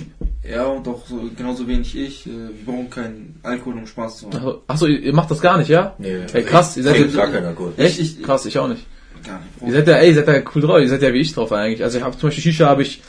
Ja, und auch so, genauso wenig ich. Äh, wir brauchen keinen Alkohol, um Spaß zu haben. Achso, ihr ihr macht das gar nicht, ja? Nee, Ey, krass, ihr seid jetzt- gar keinen Alkohol. Echt? Ich- ich- krass, ich auch nicht. Gar nicht. Ihr seid ja, ey, ihr seid ja cool drauf, ihr seid ja wie ich drauf eigentlich. Also ich habe zum Beispiel Shisha habe ich,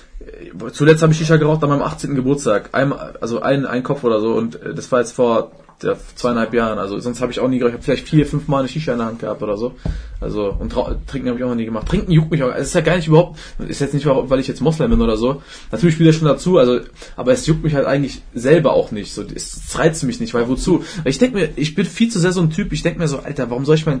äh, zuletzt habe ich Shisha geraucht an meinem 18. Geburtstag. Einmal, also ein, ein Kopf oder so und äh, das war jetzt vor der, zweieinhalb Jahren. Also sonst habe ich auch nie geraucht. Ich habe vielleicht vier, fünf Mal eine Shisha in der Hand gehabt oder so. Also und trinken habe ich auch noch nie gemacht. Trinken juckt mich auch. Es ist ja gar nicht überhaupt, ist jetzt nicht, weil ich jetzt Moslem bin oder so. Natürlich spielt das schon dazu, also aber es juckt mich halt eigentlich selber auch nicht. So, es reizt mich nicht, weil wozu? Weil ich denke mir, ich bin viel zu sehr so ein Typ, ich denke mir so, Alter, warum soll ich meinen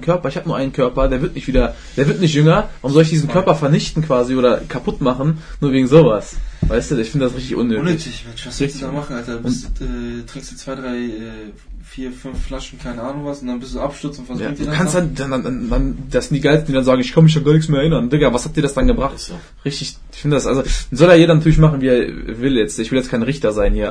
Körper, ich habe nur einen Körper, der wird nicht wieder, der wird nicht jünger, warum soll ich diesen Körper vernichten quasi oder kaputt machen, nur wegen sowas? Weißt du, ich finde das richtig unnötig. Unnötig, Mensch. Was willst Richtig du da machen, Alter? Du bist, äh, trinkst du zwei, drei, äh, vier, fünf Flaschen, keine Ahnung was, und dann bist du abstürzt und was Ja, du das kannst dann? dann, dann, dann, dann, das sind die geilsten, die dann sagen, ich kann mich an gar nichts mehr erinnern. Digga, was hat dir das dann gebracht? Ist so. Richtig, ich finde das, also, soll ja jeder natürlich machen, wie er will jetzt. Ich will jetzt kein Richter sein hier,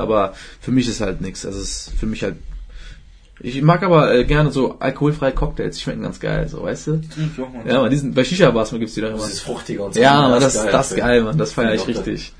aber für mich ist halt nichts. Also, es ist für mich halt, ich mag aber äh, gerne so alkoholfreie Cocktails, die schmecken ganz geil, so, weißt du? Trink ich auch mal. Ja, man, diesen, bei Shisha-Bars gibt's die doch immer. Das ist fruchtiger und so. Ja, man, das, das ist Alter. geil, man, das feiere ich richtig.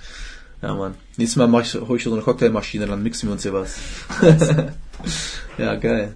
Ja, man. Nächstes Mal mach ich, hol ich so eine Cocktailmaschine, dann mixen wir uns hier was. ja, geil.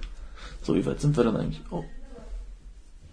So, wie weit sind wir dann eigentlich? Oh.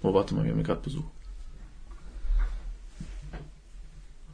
Oh, warte mal, wir haben hier gerade Besuch.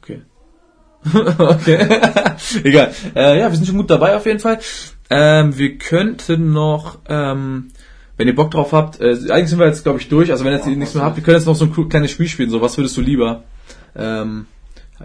Okay. okay. Egal. Äh, ja, wir sind schon gut dabei auf jeden Fall. Ähm, wir könnten noch, ähm, wenn ihr Bock drauf habt, äh, eigentlich sind wir jetzt, glaube ich, durch. Also wenn ihr jetzt Ja, nichts mehr habt, wir können jetzt noch so ein kleines Spiel spielen. So, was würdest du lieber? Ähm,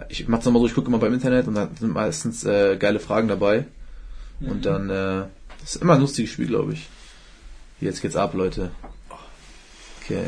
ich mach's nochmal so, ich gucke immer beim Internet und da sind meistens äh, geile Fragen dabei. Und dann, äh, das ist immer ein lustiges Spiel, glaube ich. Jetzt geht's ab, Leute. Okay.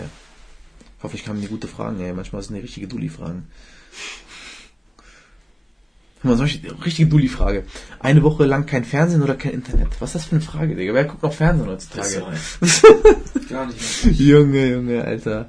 Ich hoffe, ich kann mir gute Fragen, ey. Manchmal sind die richtige Dulli-Fragen. Guck mal, solche richtige Dulli-Frage. Eine Woche lang kein Fernsehen oder kein Internet? Was ist das für eine Frage, Digga? Wer guckt noch Fernsehen Das heutzutage? Gar nicht mehr. Junge, Junge, Alter.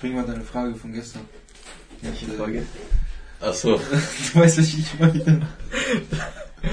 Bring mal deine Frage von gestern. Welche Frage? Ach so. Du weißt, was ich meine.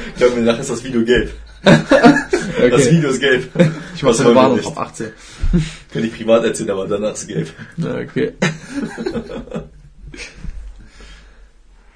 Ich glaube, mir nach ist das Video gelb. Das Okay. Video ist gelb. Ich mach Was so wollen eine wir Warnung auf 18. Kann ich privat erzählen, aber danach ist gelb. Na, Okay.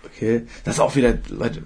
Okay. Das ist auch wieder, Leute,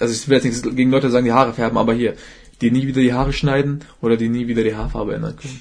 also ich will jetzt nichts gegen Leute sagen, die Haare färben, aber hier, die nie wieder die Haare schneiden oder die nie wieder die Haarfarbe ändern können.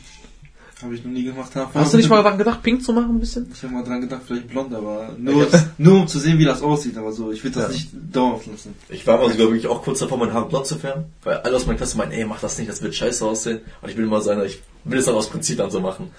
Habe ich noch nie gemacht. Hast du nicht mal daran gedacht, pink zu machen ein bisschen? Ich habe mal dran gedacht, vielleicht blond, aber nur, nur um zu sehen, wie das aussieht. Aber so, ich will das Ja. nicht dauerhaft lassen. Ich war mal sogar wirklich auch kurz davor, mein Haar blond zu färben, weil alle aus meiner Klasse meinen, ey, mach das nicht, das wird scheiße aussehen. Und ich will immer sagen, ich will es dann aus Prinzip dann so machen.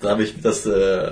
Dann habe ich das, äh,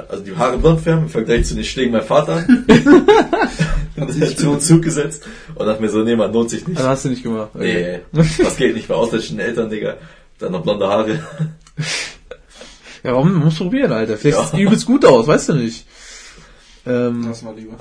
also die Haare blond färben im Vergleich zu den Schlägen meinem Vater. Hat sich zu uns zugesetzt und dachte mir so, nee, man lohnt sich nicht. Also hast du nicht gemacht. Nee, das geht nicht bei ausländischen Eltern, Digga. Dann noch blonde Haare. Ja, warum? Man muss probieren, Alter. Vielleicht Ja. sieht übelst gut aus, weißt du nicht. Ähm, Lass mal lieber.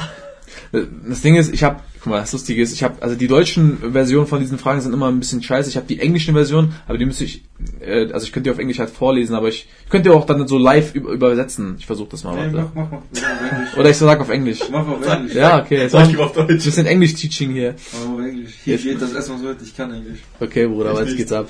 Das Ding ist, ich habe, guck mal, das Lustige ist, ich habe, also die deutschen Versionen von diesen Fragen sind immer ein bisschen scheiße. Ich habe die englischen Versionen, aber die müsste ich, äh, also ich könnte die auf Englisch halt vorlesen, aber ich, ich könnte die auch dann so live über, übersetzen. Ich versuche das mal. Nee, mach, mach, mach. Mach. Oder ich sag auf Englisch. Mach auf Englisch. Ja, okay. Jetzt Sag ich lieber auf Deutsch. bisschen Englisch-Teaching hier. Mach auf Englisch. Hier geht das erstmal so, ich kann Englisch. Okay, Bruder, aber jetzt geht's ab.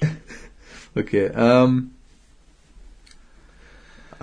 Okay, ähm.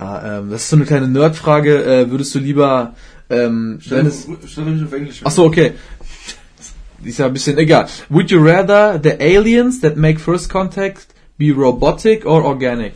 Ah, ähm, das ist so eine kleine Nerdfrage. Äh, würdest du lieber, ähm, Stell dich auf Englisch. Ach so, okay. Die ist ja ein bisschen egal. Would you rather the aliens that make first contact be robotic or organic?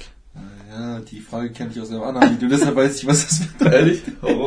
Ja, die Frage kenne ich aus einem anderen Video, deshalb weiß ich, was das bedeutet. Ehrlich?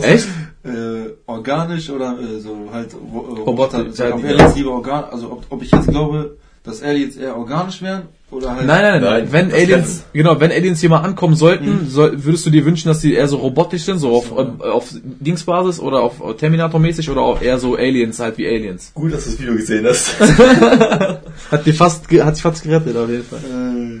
Echt? äh, organisch oder äh, so halt ro äh, Roboter, Also, ja, ob lieber organ, also ob, ob ich jetzt glaube, dass Aliens eher organisch wären oder halt. Nein, nein, nein, nein. Wenn Aliens, genau, wenn Aliens hier mal ankommen sollten, soll, würdest du dir wünschen, dass die eher so robotisch sind, so auf, äh, auf Dingsbasis oder auf Terminator-mäßig oder auch eher so Aliens, halt wie Aliens? Gut, dass du das Video gesehen hast. Hat dir fast, hat sich fast gerettet, auf jeden Fall. Äh,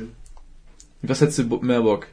Was hättest du mehr Bock?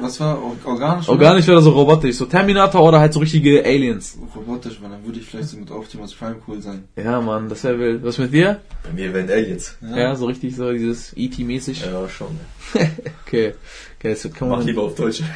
Was war or organisch? Organisch oder so robotisch, so Terminator oder halt so richtige Aliens? Robotisch, weil dann würde ich vielleicht so mit Optimus Prime cool sein. Ja, Mann, das wäre wild. Was mit dir? Bei mir wären Aliens. Ja, so richtig so dieses E.T.-mäßig. Ja, schon. Okay. Okay, das kann Mach man. lieber auf Deutsch.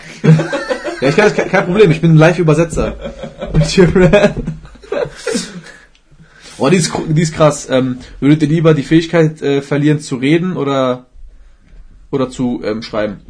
Ja, ich kann das, kein Problem, ich bin ein Live-Übersetzer. oh, die ist, die ist krass. Ähm, würdet ihr lieber die Fähigkeit äh, verlieren zu reden oder oder zu ähm, schreiben?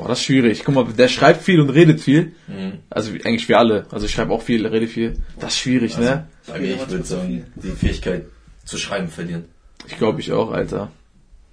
Boah, das ist schwierig. Guck mal, der schreibt viel und redet viel. Mhm. Also eigentlich wir alle. Also ich schreibe auch viel, rede viel. Das ist schwierig, ne? Bei mir, ich würde sagen, die Fähigkeit zu schreiben verlieren. Ich glaube ich auch, Alter.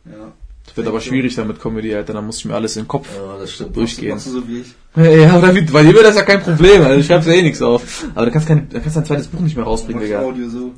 Ja. Das wird aber schwierig dann mit Comedy, Alter. Dann muss ich mir alles in den Kopf Ja, das stimmt. durchgehen. Machst du so wie ich? Ja, oder wie, bei dir wäre das ja kein Problem, also du schreibst ja eh nichts auf. Aber du kannst kein, du kannst dein zweites Buch nicht mehr rausbringen, Machst Digga. Audio so.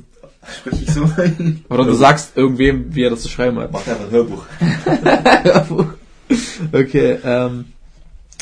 Spreche ich so ein. Oder du sagst irgendwem, wie er das zu schreiben hat. Mach einfach ein Hörbuch. okay, ähm,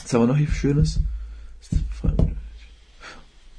was haben wir noch hier Schönes?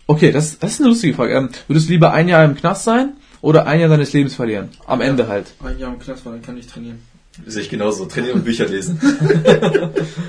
Okay, das, das ist eine lustige Frage. Ähm, würdest du lieber ein Jahr im Knast sein oder ein Jahr deines Lebens verlieren? Am Ende halt. Ein Jahr im Knast war, dann kann ich trainieren. Sehe ich genauso. Trainieren und Bücher lesen.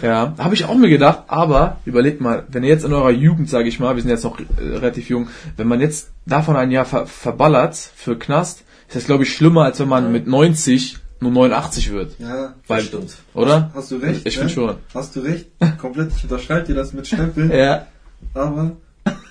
Ja, habe ich auch mir gedacht, aber überlegt mal, wenn ihr jetzt in eurer Jugend, sage ich mal, wir sind jetzt noch äh, relativ jung, wenn man jetzt davon ein Jahr ver verballert für Knast, ist das glaube ich schlimmer, als wenn man mit 90 nur 89 wird. Ja. Weil, stimmt. oder? Hast du recht? Ich ne? finde schon. Hast du recht? Komplett. Ich unterschreibe dir das mit Stempel. Ja. Aber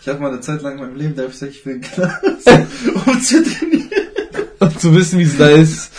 ich hatte mal eine Zeit lang in meinem Leben, da habe ich gesagt, ich will in den Knast, um zu trainieren. Um zu wissen, wie es da ist.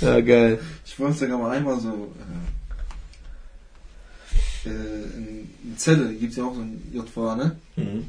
Ja, geil. Ich wollte sogar mal einmal so äh, äh, in, in Zelle, gibt's ja auch so ein JVA, ne? Mhm.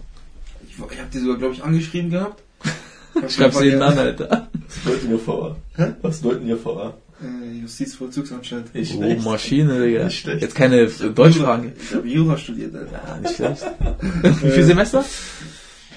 Ich, ich habe die sogar, glaube ich, angeschrieben gehabt. Schreib's jeden an, Alter. Was deuten ihr VA? Hä? Was deuten ihr VA? Äh, Justizvollzugsanstalt. Nicht Oh, schlecht. Maschine, Digga. Nicht schlecht. Jetzt keine Deutschfragen. Ich habe Jura studiert, Alter. Ja, nicht schlecht. Wie viel Semester?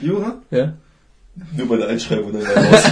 Jura? Ja. Nur bei der Einschreibung dann raus.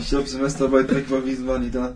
Ich habe Semesterarbeit direkt überwiesen, waren die da.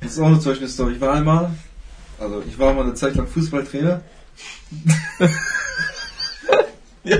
Das ist auch eine Zeugnisstory. Ich war einmal, also ich war mal eine Zeit lang Fußballtrainer. ja.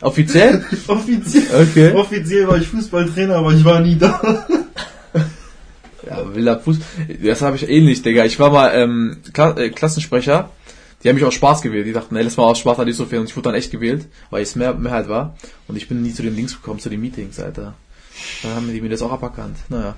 Offiziell? Offiziell, Okay. offiziell war ich Fußballtrainer, aber ich war nie da. Ja, wilder Fuß. Das habe ich ähnlich, Digga. Ich war mal ähm, Kla äh, Klassensprecher. Die haben mich aus Spaß gewählt. Die dachten, ey, lass mal aus Spaß nicht so viel. Und ich wurde dann echt gewählt, weil ich es mehr Mehrheit war. Und ich bin nie zu den Links gekommen, zu den Meetings, Alter. Dann haben die mir das auch aberkannt. Naja.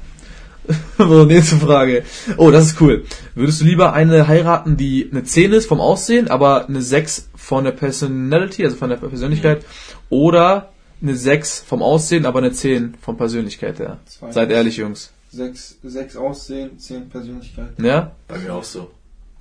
so, nächste Frage. Oh, das ist cool. Würdest du lieber eine heiraten, die eine 10 ist vom Aussehen, aber eine 6 von der Personality, also von der Persönlichkeit, oder eine 6 vom Aussehen, aber eine 10 von Persönlichkeit her? Zwei. Seid ehrlich, Jungs. Sechs, sechs Aussehen, zehn Persönlichkeiten. Ja? Bei mir auch so.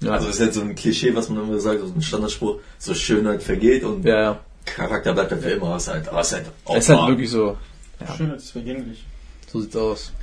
Ja. Also das ist halt so ein Klischee, was man immer sagt, so ein Standardspruch, so Schönheit vergeht und ja, ja. Charakter bleibt dann für immer. Ist halt, ist halt auch Es ist halt wirklich so. Ja. Schönheit ist vergänglich. So sieht's aus.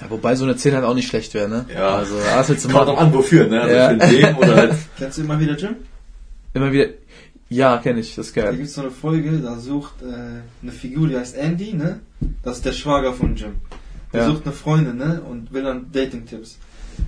Ja, wobei so eine 10 halt auch nicht schlecht wäre, ne? Ja. Also, was willst du Kommt auch an, wofür, ne? Also Ja. für Leben oder halt. Kennst du immer wieder Jim? Immer wieder. Ja, kenne ich, das ist Da geil. gibt's so eine Folge, da sucht äh, eine Figur, die heißt Andy, ne? Das ist der Schwager von Jim. Der Ja. sucht eine Freundin, ne? Und will dann Dating-Tipps.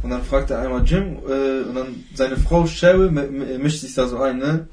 Und dann fragt er einmal Jim, äh, und dann seine Frau Cheryl mi- mi- mischt sich da so ein, ne?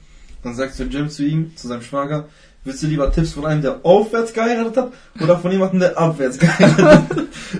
Dann sagt so Jim zu ihm, zu seinem Schwager, willst du lieber Tipps von einem, der aufwärts geheiratet hat, oder von jemandem, der abwärts geheiratet hat?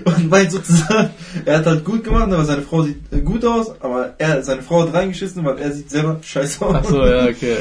Und meint sozusagen, er hat halt gut gemacht, aber seine Frau sieht äh, gut aus, aber er, seine Frau hat reingeschissen, weil er sieht selber scheiße aus. Ach so, ja, okay.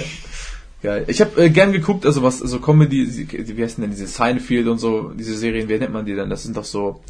Geil. Ich habe äh, gern geguckt, also was so Comedy, wie heißen denn diese Seinfeld und so, diese Serien, wie nennt man die denn? Das sind doch so,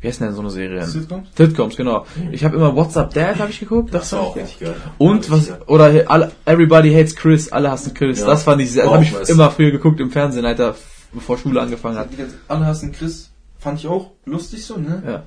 wie heißen denn so eine Serien? Sitcoms? Sitcoms, genau. Ich habe immer WhatsApp Dad habe ich geguckt, das, Das war auch ich richtig geil. Und was geil. oder alle, Everybody Hates Chris, alle hassen Chris. Ja. Das fand ich sehr, das habe ich was. immer früher geguckt im Fernsehen, Alter, bevor Schule angefangen hat. Alle hassen Chris. Fand ich auch lustig so, ne? Ja.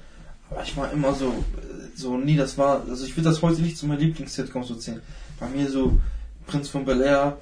Aber ich war immer so, so nie, das war, also ich würde das heute nicht zu meinen Lieblings-Sitcoms so zählen. Bei mir so Prinz von Bel Air,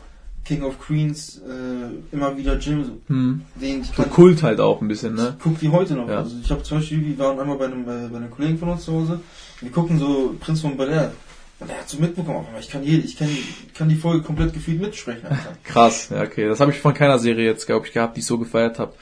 King of Queens, äh, immer wieder Jim, so, Hm. den ich So kann, Kult halt auch ein bisschen, ne? ich guck die heute noch. Ja. Also ich habe zum Beispiel, wir waren einmal bei einem, äh, bei einem Kollegen von uns zu Hause, wir gucken so Prinz von Bel Air. Und er hat so mitbekommen, aber ich kann jede, ich kann, kann die Folge komplett gefühlt mitsprechen, Alter. Krass, ja, okay. Das habe ich von keiner Serie jetzt, glaube ich, gehabt, die ich so gefeiert habe.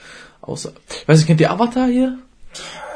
Außer, ich weiß nicht, kennt ihr Avatar hier?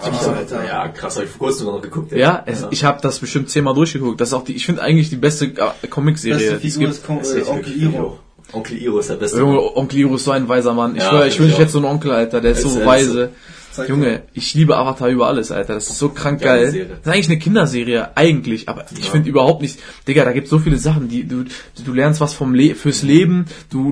Alter, ja, krass, habe ich vor kurzem sogar noch geguckt. ey. Ja, es, ich habe das bestimmt zehnmal durchgeguckt. Das ist auch die, ich finde eigentlich die beste äh, Comic-Serie. Beste die es Figur gibt. ist äh, ist Onkel wirklich Iro. Onkel Iro ist der beste. Junge, Onkel Iro ist so ein weiser Mann. Ich Ja, schwör, ich wünsche jetzt so einen Onkel, Alter. Der ist Ist so er, weise. Zeig Junge, ich liebe Avatar über alles, Alter. Das ist so krank Geile geil. Serie. Das ist eigentlich eine Kinderserie, eigentlich, aber ich Ja. finde überhaupt nicht, Digga, da gibt so viele Sachen, die du, du lernst was vom Le fürs Leben, du,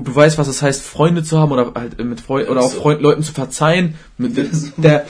du weißt, was es heißt, Freunde zu haben oder halt mit Freunden oder auch. Freund, Leuten zu verzeihen, mit der,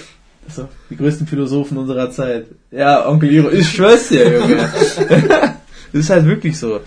so, die größten Philosophen unserer Zeit. Ja, Onkel Iro, ich schwör's dir, Junge. das ist halt wirklich so.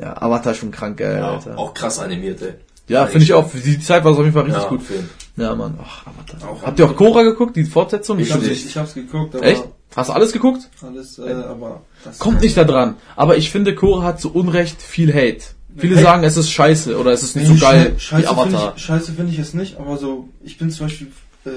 Ja, Avatar ist schon krank geil, Ja, Alter. auch krass animiert, ey. Ja, finde ich auch. Die Zeit war es auf jeden Fall richtig Ja, gut. Film. Ja, Mann. Ach, Avatar. Auch Habt ihr auch Cora geguckt, die Fortsetzung? Ich hab's, ich hab's geguckt, aber Echt? Hast du alles geguckt? alles, äh, aber das Kommt nicht da dran. Aber ich finde, Cora hat zu Unrecht viel Hate. Viele Hey. sagen, es ist scheiße oder es ist nicht Nee, so geil Schei- wie Scheiße finde Avatar. ich, Scheiße finde ich es nicht, aber so, ich bin zum Beispiel, äh,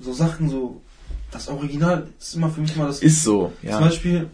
so Sachen so, das Original ist immer für mich mal das, Ist so, zum ja. Beispiel,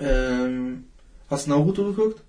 ähm, hast du Naruto geguckt?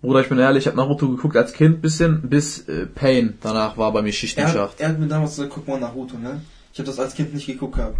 Bruder, ich bin ehrlich, ich habe Naruto geguckt als Kind bisschen, bis äh, Pain. Danach war bei mir Schicht im Er, Schacht. er hat mir damals gesagt, guck mal Naruto, ne? Ich habe das als Kind nicht geguckt gehabt.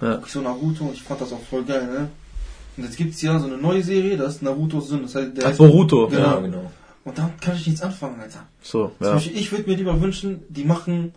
Ja. Guck ich so Naruto und ich fand das auch voll geil, ne? Und jetzt gibt's ja so eine neue Serie, das ist Naruto's Sinn, das heißt, der Als heißt, Boruto. Genau. Ja, genau. und damit kann ich nichts anfangen, Alter. So, Zum ja. Beispiel, ich würde mir lieber wünschen, die machen,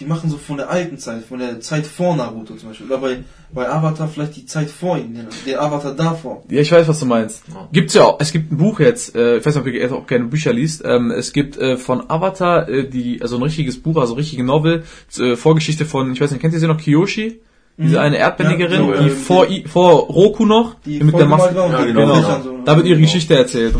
die machen so von der alten Zeit, von der Zeit vor Naruto zum Beispiel. Oder bei, bei Avatar vielleicht die Zeit vor ihm, den, der Avatar davor. Ja, ich weiß, was du meinst. Ja. Gibt's ja auch, es gibt ein Buch jetzt, äh, ich weiß nicht, ob ihr jetzt auch gerne Bücher liest, ähm, es gibt äh, von Avatar, äh, die, also ein richtiges Buch, also richtige Novel, äh, Vorgeschichte von, ich weiß nicht, kennt ihr sie noch, Kiyoshi? Diese Mhm. eine Erdbändigerin, Ja, die so, äh, vor, I, vor Roku noch, Die mit der Maske. Ja, genau, Bildern genau. so. Da wird ihre Genau. Geschichte erzählt.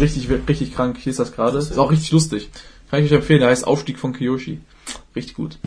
Richtig, richtig krank. Hier ist das gerade. Ist auch richtig lustig. Kann ich euch empfehlen. Der heißt Aufstieg von Kiyoshi. Richtig gut.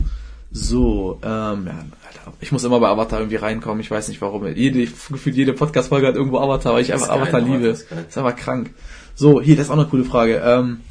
So, ähm, ja, Alter, ich muss immer bei Avatar irgendwie reinkommen. Ich weiß nicht warum. Jede, gefühlt jede Podcast-Folge hat irgendwo Avatar, weil ich einfach geil, Avatar Avatar liebe. ist geil. ist einfach krank. So, hier, das ist auch eine coole Frage. Ähm,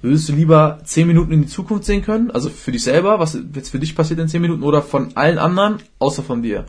würdest du lieber 10 Minuten in die Zukunft sehen können? Also für dich selber, was jetzt für dich passiert in 10 Minuten oder von allen anderen, außer von dir?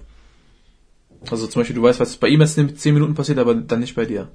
Also zum Beispiel, du weißt, was bei ihm jetzt in 10 Minuten passiert, aber dann nicht bei dir.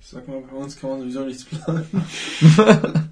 Ich sag mal, bei uns kann man sowieso nichts planen.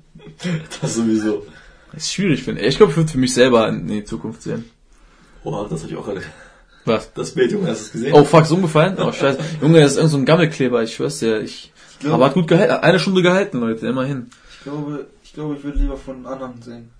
Das sowieso. Das ist schwierig, finde ich. Ich glaube, ich würde für mich selber in die Zukunft sehen. Oha, das hab ich auch alle. Was? Das Bild, Junge, hast du es gesehen? Oh, fuck, ist umgefallen? Oh, scheiße. Junge, das ist irgend so ein Gammelkleber, ich schwör's dir. Ich, Ich glaube, aber hat gut gehalten. Eine Stunde gehalten, Leute, immerhin. ich glaube, ich glaube, ich würde lieber von anderen sehen.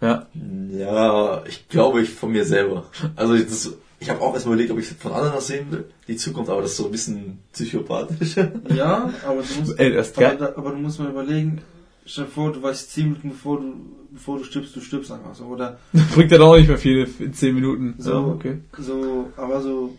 Ja. Ja, ich glaube ich von mir selber. Also ich, das, ich habe auch erstmal überlegt, ob ich von anderen was sehen will, die Zukunft, aber das ist so ein bisschen psychopathisch. Ja, aber du musst, Ey, aber, aber du musst mal überlegen, stell dir vor, du weißt 10 Minuten bevor du, bevor du stirbst, du stirbst einfach so, oder Bringt dann auch nicht mehr viel in 10 Minuten. So. Ja, okay. so, aber so,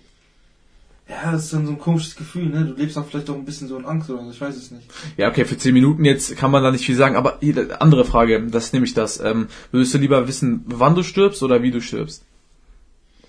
ja, das ist dann so ein komisches Gefühl, ne? Du lebst dann vielleicht auch ein bisschen so in Angst oder so, ich weiß es nicht. Ja, okay, für 10 Minuten jetzt kann man da nicht viel sagen, aber hier, andere Frage, das ist nämlich das. Ähm, würdest du lieber wissen, wann du stirbst oder wie du stirbst?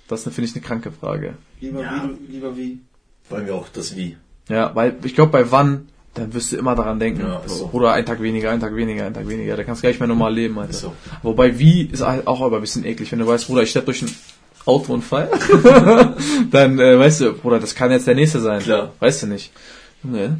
Das finde ich eine kranke Frage. Lieber Ja. wie, du, lieber wie. Bei mir auch das Wie. Ja, weil ich glaube, bei wann, dann wirst du immer daran denken. Ja, so. Oder ein Tag weniger, ein Tag weniger, ein Tag weniger. Da kannst du gar nicht mehr normal leben, Alter. So. Wobei wie ist halt auch aber ein bisschen eklig, wenn du weißt, Bruder, ich sterbe durch einen Autounfall, dann äh, weißt du, Bruder, das kann jetzt der nächste sein. Klar. Weißt du nicht. Junge,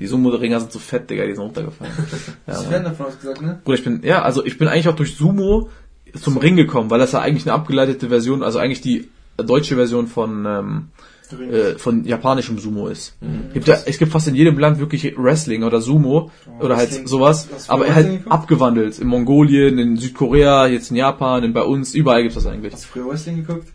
die Sumo-Ringer sind so fett, Digga, die sind runtergefallen. ja, Mann. werden davon aus gesagt, ne? Bruder, ich bin, ja, also ich bin eigentlich auch durch Sumo zum Ring gekommen, weil das ja eigentlich eine abgeleitete Version, also eigentlich die deutsche Version von ähm, äh, von japanischem Sumo ist. Gibt ja, es gibt fast in jedem Land wirklich Wrestling oder Sumo Oh, oder halt sowas, aber halt Wrestling geguckt? abgewandelt. In Mongolien, in Südkorea, jetzt in Japan, in bei uns, überall gibt's das eigentlich. Hast du früher Wrestling geguckt?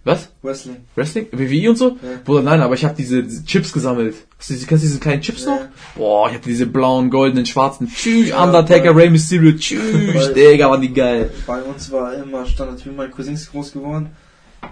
Was? Wrestling. Wrestling? WWE und so? Ja. Bruder, nein, aber ich habe diese, diese Chips gesammelt. Hast du, diese- kennst du diese kleinen Chips Ja. noch? Boah, ich hatte diese blauen, goldenen, schwarzen. Tschüss, Ja, Undertaker, Rey Mysterio. Tschüss, Digga, waren die geil. Bei uns war immer Standard, ich bin meinen Cousins groß geworden.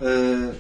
Äh,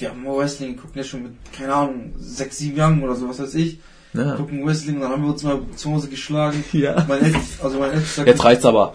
wir haben mal Wrestling geguckt, ne, schon mit, keine Ahnung, sechs, sieben Jahren oder so, was weiß ich. Ja. Gucken Wrestling und dann haben wir uns mal zu Hause geschlagen. Ja. Mein ältester, also mein ältester, Jetzt reicht's aber.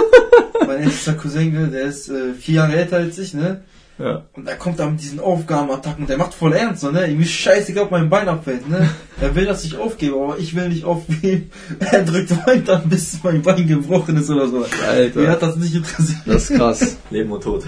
mein ältester Cousin, ne, der ist äh, vier Jahre älter als ich, ne? Ja. Und er kommt da mit diesen Aufgabenattacken und der macht voll ernst, so, ne? Irgendwie scheißegal, ob mein Bein abfällt, ne? Er will, dass ich aufgebe, aber ich will nicht aufgeben. Er drückt weiter, bis mein Bein gebrochen ist oder so. Alter. Mir hat das nicht interessiert. Das ist krass. Leben und Tod.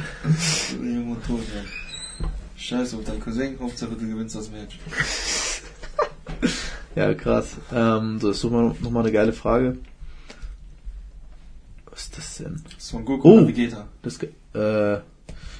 Leben und Tod, ja. Scheiße auf deinen Cousin, Hauptsache du gewinnst das Match. Ja, krass. Ähm, so, ist doch mal, noch mal eine geile Frage. Was ist das denn? Son Goku Oh. oder Vegeta? Das, äh,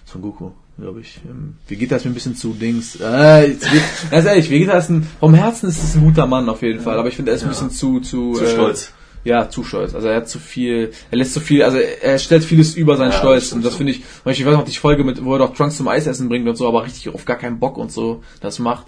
Son Goku, glaube ich. Ähm, Vegeta ist mir ein bisschen zu Dings. Äh, jetzt, ganz ehrlich, Vegeta ist ein, vom Herzen ist es ein guter Mann auf jeden Fall, aber ich finde, er ist ein bisschen zu, zu, Zu äh, stolz. Ja, zu stolz. Also er hat zu viel, er lässt zu viel, also er stellt vieles über seinen Ja, Stolz. Und das finde ich, ich weiß noch die Folge mit, wo er doch Trunks zum Eisessen bringt und so, aber richtig auf gar keinen Bock und so das macht.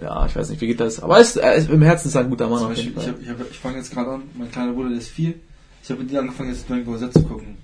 Ja, ich weiß nicht, wie geht das? Aber er ist, er ist, im Herzen ist er ein guter Mann Beispiel, ich, hab, ich, hab, ich fange jetzt gerade an, mein kleiner Bruder, der ist vier. Ich habe mit ihm angefangen, jetzt Dragon Ball Z zu gucken.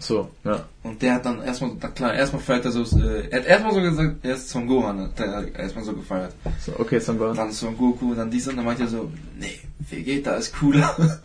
So, ja. Und der hat dann erstmal, klar, erstmal feiert er so, äh, er hat erstmal so gesagt, er ist Son Gohan, hat er erstmal so gefeiert. So, okay, Son Gohan. Dann Son Goku, dann dies und dann meint er so, nee, Vegeta ist cooler.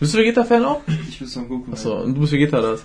Bist du Vegeta-Fan auch? ich bin Son Goku. Achso, und du bist Vegeta das?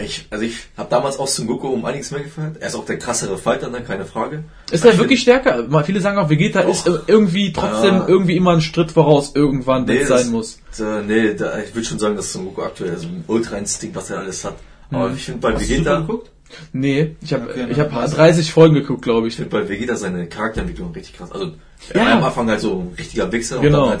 Ich, also ich habe damals auch Son Goku um einiges mehr gefeiert. Er ist auch der krassere Fighter, ne? keine Frage. Ist er wirklich stärker? Mal, Viele sagen auch, Vegeta ist äh, irgendwie trotzdem Ja. irgendwie immer ein Schritt voraus irgendwann, wenn es das- sein muss. Äh, nee, da, ich würde schon sagen, dass Son Goku aktuell so ein Ultra-Instinkt, was er alles hat. Aber Mhm. ich finde bei Hast du Vegeta, geguckt? Nee, ich habe Okay, ich ich. 30 Folgen geguckt, glaube ich. ich finde bei Vegeta seine Charakterentwicklung richtig krass. Also er Ja. war am Anfang halt so ein richtiger Wichser Genau. und dann halt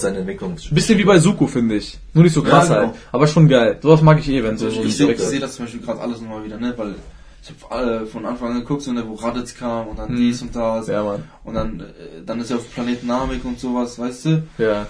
seine Entwicklung. Bisschen wie bei Suko, finde ich. Nur nicht so krass Ja, genau. halt. Aber schon geil. Sowas mag ich eh, wenn so, ich ein sehe seh das zum Beispiel gerade alles nochmal wieder, ne, weil ich habe äh, von Anfang an geguckt, so, ne, wo Raditz kam und dann Mhm. dies und das. Ja, Mann. Und dann, äh, dann ist er auf Planet Namek und sowas, weißt du? Ja.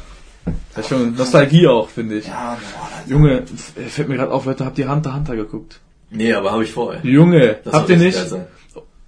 Das ist schon Nostalgie auch, finde ich. Ja, Alter. Junge, fällt mir gerade auf, Leute, habt ihr Hunter Hunter geguckt? Nee, aber habe ich vorher. Junge, Das habt ihr nicht?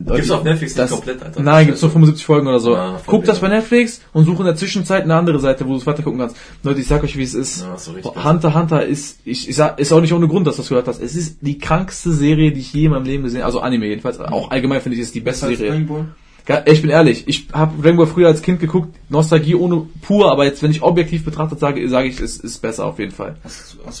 Gibt's auf Netflix nicht das, komplett, Alter? Nein, gibt's nur 75 Folgen oder so. Ja, voll Guck das bei. Netflix und such in der Zwischenzeit eine andere Seite, wo du es weiter gucken kannst. Leute, ich sag euch, wie es ist. Ja, so. Hunter x Hunter ist, ich, ich sag, ist auch nicht ohne Grund, dass du das gehört hast. Es ist die krankste Serie, die ich je in meinem Leben gesehen habe. Also Anime jedenfalls. Auch allgemein finde ich, es ist die beste Das heißt Serie. Dragon Ball? Ga- Ich bin ehrlich, ich habe Dragon Ball früher als Kind geguckt, Nostalgie ohne pur, aber jetzt, wenn ich objektiv betrachtet sage, sage ich, es ist besser auf jeden Fall. Hast, du- hast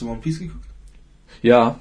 du One Piece geguckt? Ja,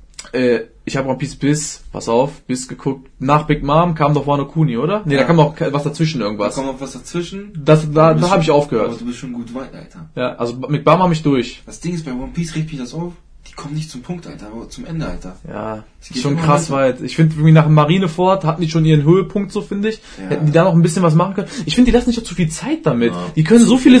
äh, ich habe One Piece bis, pass auf, bis geguckt. Nach Big Mom kam doch Wano Kuni, oder? Nee, da Ja. kam noch was dazwischen Da irgendwas. kommt noch was dazwischen. Das, da, da habe ich schon- Aber aufgehört. du bist schon gut weit, Alter. Ja, also mit Bam habe ich durch. Das Ding ist, bei One Piece regt mich das auf. Die kommen nicht zum Punkt, Alter, aber zum Ende, Alter. Ja, ist geht schon krass weiter. weit. Ich finde, irgendwie nach dem Marineford hatten die schon ihren Höhepunkt, so finde ich. Ja. Hätten die da noch ein bisschen was machen können. Ich finde, die lassen nicht auch zu viel Zeit damit. Ja. Die können so viele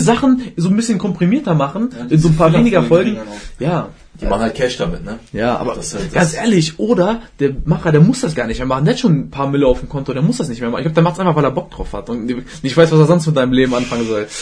Sachen so ein bisschen komprimierter machen, Ja, in so ein paar weniger Folgen. Ja. Die machen halt Cash damit, ne? Ja, aber Das ist halt das- ganz ehrlich, oder der Macher, der muss das gar nicht mehr machen. Der hat schon ein paar Mille auf dem Konto, der muss das nicht mehr machen. Ich glaube, der macht es einfach, weil er Bock drauf hat und nicht weiß, was er sonst mit deinem Leben anfangen soll.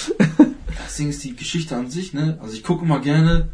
Das Ding ist die Geschichte an sich, ne? Also ich gucke immer gerne,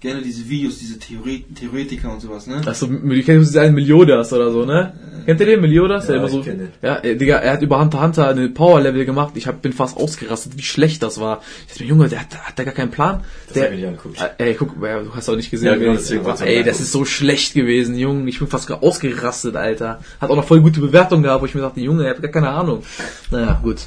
gerne diese Videos, diese Theorie, Theoretiker und sowas, ne? Achso, ich kenne einen Meliodas oder so, ne? Kennt ihr den, Meliodas? Ja, der immer ich so, ja, äh, Digga, er hat über Hunter Hunter eine Power-Level gemacht. Ich hab, bin fast ausgerastet, wie schlecht das war. Ich dachte mir, Junge, der hat, hat der gar keinen Plan? Das der, hab ich nicht angeguckt. Äh, Ey, guck, ja, du hast auch nicht gesehen. Ja, genau, wie- deswegen wollt's ey, das ist so schlecht gewesen, Junge. Ich bin fast ausgerastet, Alter. Hat auch noch voll gute Bewertungen gehabt, wo ich mir dachte, Junge, er hat gar keine Ahnung. Naja, gut.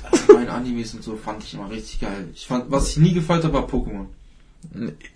Also meine Animes und so fand ich immer richtig geil. Ich fand, was ich nie gefeiert habe, war Pokémon.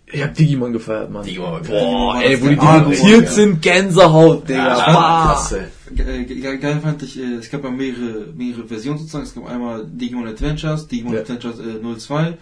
Ich hab Digimon gefeiert, Mann. Digimon geil. Boah, Digimon ey, wo die geil. digitiert Ah, sind, Gänsehaut, Digga. Ja, Bah. krass, ey. Ge- ge- ge- Geil fand ich, äh, es gab ja mehrere, mehrere Versionen sozusagen. Es gab einmal Digimon Adventures, Digimon Ja. Adventures äh, 02.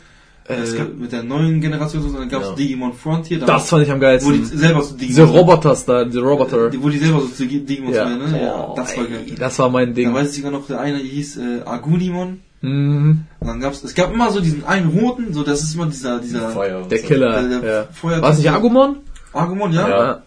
Äh, es Äh, gab mit der neuen Generation sozusagen, dann gab es Ja. Digimon Frontier. dann- Das fand ich am wo die geilsten. selber so Diese Digimon Roboters da, diese Roboter. Die, wo die selber so zu Digimons Ja. werden, ne? Ja, Boah, das war ey, geil. das war mein Ding. weiß ich sogar noch, der eine hieß äh, Agunimon. Mhm. Und dann gab's, es gab immer so diesen einen roten, so das ist immer dieser, dieser Feuer Der so. Killer, Der- der ja. Feuer- War es nicht Agumon? Agumon, ja. Ja.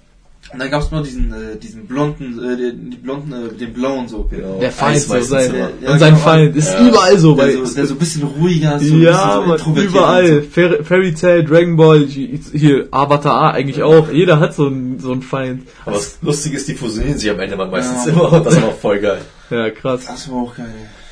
Und dann gab's noch diesen, äh, diesen blonden, äh, den, die blonden, äh, den blauen so. Genau. Der Feind, so sein, immer. Ja, und sein genau. Feind. Ist Ja. überall so, Der so, der so ein bisschen ruhiger ist, so ja, ein bisschen so überall. und Fairy, Tail, Dragon Ball, hier, Avatar A eigentlich auch. Jeder hat so einen, so einen Feind. Aber das Lustige ist, die fusionieren sich am Ende mal meistens Ja. immer und das war voll geil. Ja, krass. So. Das war auch geil.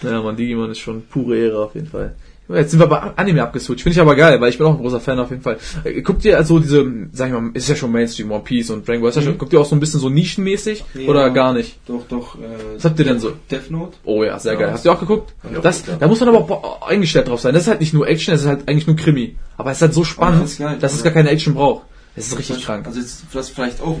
Ja, man, Digimon ist schon pure Ehre auf jeden Fall. Jetzt sind wir bei Anime abgeswitcht. Finde ich aber geil, weil ich bin auch ein großer Fan auf jeden Fall. Äh, Guckt ihr also diese, sag ich mal, ist ja schon Mainstream, One Piece und Dragon Ball, ist ja schon, guckt ihr auch so ein bisschen so nischenmäßig Ja. oder gar nicht? Doch, doch. Äh, Was habt ihr denn so? Death Note? Oh ja, sehr Ja. geil. Hast du auch geguckt? Das, da muss man aber auch eingestellt drauf sein. Das ist halt nicht nur Action, es ist halt eigentlich nur Krimi. Aber es ist halt so Oh, spannend, das ist geil. dass es gar keine Action braucht. Es ist richtig krank. Also jetzt, was vielleicht auch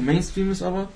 Mainstream ist, aber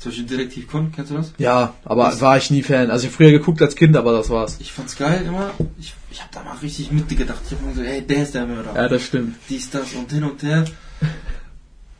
zum Beispiel Detektiv Con, kennst du das? Ja, aber war ich nie Fan. Also ich hab früher geguckt als Kind, aber das war's. Ich fand's geil immer. Ich, ich hab da mal richtig mitgedacht. Ich hab immer so, ey, der ist der Mörder. Ja, das stimmt. dies, das und hin und her.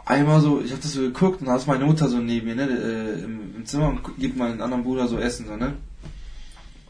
Einmal so, ich hab das so geguckt und da ist meine Mutter so neben mir, ne, äh, im, im Zimmer und gibt meinen anderen Bruder so Essen, so, ne.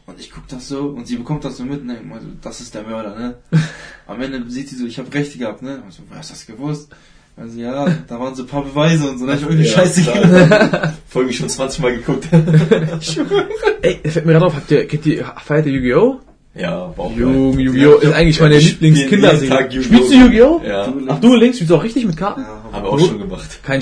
Und ich guck das so und sie bekommt das so mit, ne, also, das ist der Mörder, ne. Am Ende sieht sie so, ich habe Rechte gehabt, ne. Also, wer hast das gewusst? Also ja, da waren so ein paar Beweise und so, da hab ich irgendwie Ja, Scheiße gelernt. Folge schon 20 Mal geguckt. Ey, fällt mir gerade auf, habt ihr, kennt ihr, feiert ihr Yu-Gi-Oh? Ja, war auch Junge. Yu-Gi-Oh! ist eigentlich meine ich jeden Lieblings-Kinderserie. Spielst du Yu-Gi-Oh? Ja, Ach, du links, spielst du auch richtig mit Karten? Ja, haben wir auch schon gemacht. Kein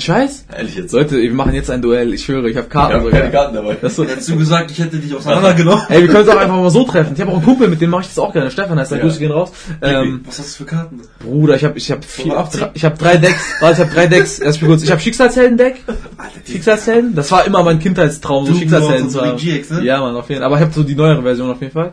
Scheiß? Ehrlich jetzt. Leute, wir machen jetzt ein Duell, ich schwöre, ich habe Karten haben sogar. keine Karten dabei. Das ist so, Hättest du gesagt, ich hätte dich auseinandergenommen? ey, wir können uns auch einfach mal so treffen. Ich habe auch einen Kumpel, mit dem mache ich das auch gerne. Stefan heißt der, Ja. Grüße gehen raus. Ähm, Was hast du für Karten? Bruder, ich habe ich hab vier, wir 18? drei- ich habe drei Decks. Warte, ich habe drei Decks. Erst spiel kurz. Ich habe Schicksalshelden-Deck. Schicksalshelden. Das war immer mein Kindheitstraum, so Schicksalshelden zu haben. ne? Ja, man, auf jeden Fall. Aber ich habe so die neuere Version auf jeden Fall.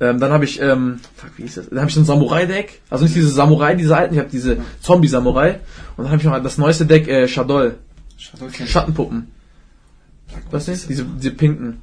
Ähm, dann habe ich, ähm, fuck, wie hieß das? Dann habe ich so ein Samurai-Deck. Also nicht diese Samurai, diese alten. Ich habe diese Zombie-Samurai. Und dann habe ich noch das neueste Deck, äh, Shadol. Ich. Schattenpuppen. Was nicht? Diese, diese pinken.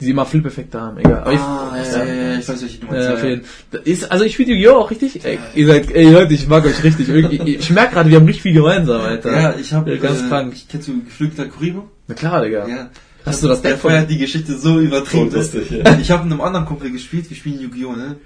Die immer Flip-Effekte haben, egal. Aber Ah, ich, ja, ja, ja, ich weiß, welche du meinst. ja, auf jeden. Ist, also ich spiele Yu-Gi-Oh! auch richtig. Ey, ihr seid, ey Leute, ich mag euch richtig. Ich, ich merke gerade, wir haben richtig viel gemeinsam, Alter. Ja, ich habe Ja, ganz äh, krank. Kennst du geflügelter Kuribo? Na klar, Digga. Ja. Hast du das Der von- feiert die Geschichte so übertrieben. Oh, lustig, ja. Ich habe mit einem anderen Kumpel gespielt, wir spielen Yu-Gi-Oh! ne?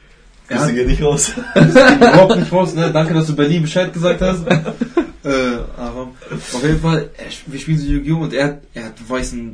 Er Grüße hat gehen nicht raus. überhaupt nicht raus, ne? Danke, dass du Berlin Bescheid gesagt hast. äh, aber auf jeden Fall, er, wir spielen so Yu-Gi-Oh! und er hat, er hat weißen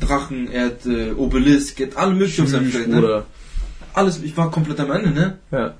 äh, Drachen, er hat äh, Obelisk, er hat alle möglichen auf seinem Feld, ne? Alles, ich war komplett am Ende, ne? Ja.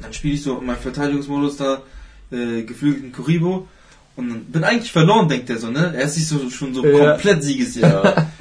Dann spiele ich so in meinem Verteidigungsmodus da äh, geflügelten Kuribo und dann bin eigentlich verloren, denkt er so, ne? Er ist sich so schon so Ja. komplett siegessicher.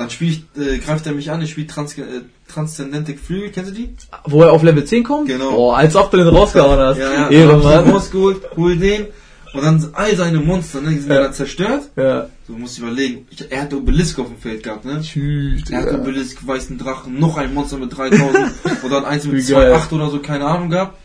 Dann spiele ich, äh, greift er mich an, ich spiele Trans äh, Transzendente Flügel, kennst du die? Wo er auf Level 10 kommt? Genau. Boah, als ob du den rausgehauen hast. Ja, ja. Ehre, Dann Mann. rausgeholt, hol den und dann all seine Monster, ne, die sind Ja. ja. dann zerstört. Ja. So musst du überlegen, ich, er hatte Obelisk auf dem Feld gehabt, ne? Tschüss, Er hatte Digga. Obelisk, weißen Drachen, noch ein Monster mit 3000 oder ein eins mit geil. 2,8 oder so, keine Ahnung gehabt.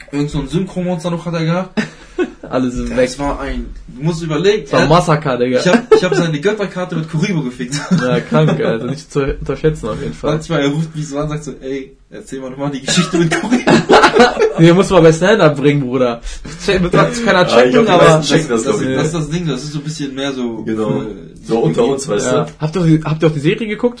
Irgend so ein Synchro-Monster noch hat er gehabt. Alle sind weg. Das war ein, du musst überlegen, Das war ein Massaker, Digga. ich hab, ich hab seine Götterkarte mit Kuribo gefickt. Ja, krank, Alter. Nicht zu unterschätzen auf jeden Fall. Manchmal, er ruft mich so an und sagt so, ey, erzähl mal nochmal die Geschichte mit Kuribo. Nee, muss man bei Stand-Up bringen, Bruder. Zwar keiner Ah, ich checken, die aber... Das, checken das, das, das, glaub ich. ist das Ding, das ist so ein bisschen mehr so... Genau. So unter uns, weißt Ja. du? Habt ihr, auch die- habt ihr auch die Serie geguckt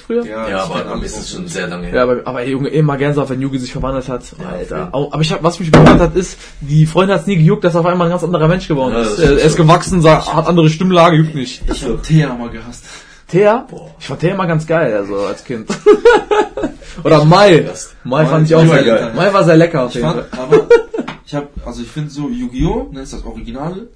früher? Ja, Ja, aber alles ist es schon sehr lange her. Ja, aber, aber Junge, immer gern so, wenn Yugi sich verwandelt hat. Ja, Alter. Aber ich hab, was mich bewundert hat, ist, die Freundin hat's nie gejuckt, dass er auf einmal ein ganz anderer Mensch geworden Ja, ist. das Er, ist gewachsen, sah, hat andere Stimmlage, juckt nicht. Ich hab Thea mal gehasst. Thea? Boah. Ich fand Thea immer ganz geil, also als Kind. Oder Mai. Das- Mai fand ich auch sehr geil. Mai war sehr lecker auf Ich jeden Fall. aber ich hab, also ich finde so Yu-Gi-Oh! Ne, ist das Originale.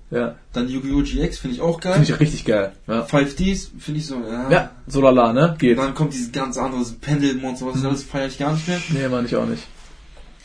Ja. Dann Yu-Gi-Oh! GX finde ich auch geil. Finde ich richtig geil. Ja. 5Ds finde ich so, ja. Ja, so lala, ne? Und Geht. dann kommt dieses ganz andere Pendelmonster, was ich alles feiere ich gar nicht mehr. Nee, man ich auch nicht.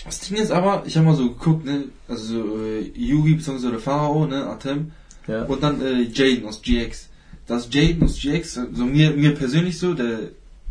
Das Ding ist aber, ich habe mal so geguckt, ne, also so, äh, Yugi bzw. der Pharao, ne, Atem, Ja. und dann äh, Jaden aus GX. Das Jaden aus GX, so mir, mir persönlich so, der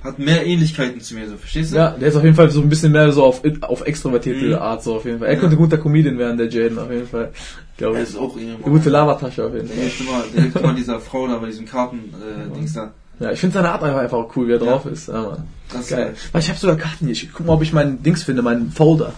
hat mehr Ähnlichkeiten zu mir, so, verstehst du? Ja, der ist auf jeden Fall so ein bisschen mehr so auf, auf extrovertierte Mhm. Art, so auf jeden Fall. Er Ja. könnte ein guter Comedian werden, der Jaden, auf jeden Fall. Glaube Der ich. ist auch irgendwie Eine gute Lavatasche auf jeden Der Fall. hilft immer, der hilft immer dieser Frau da bei diesem Karten, äh, Dings da. Ja, ich finde seine Art einfach, einfach auch cool, wie er Ja. drauf ist. Ja, Mann. Das Geil. Ist, Weil ich habe sogar Karten hier. Ich guck mal, ob ich meinen Dings finde, meinen Folder.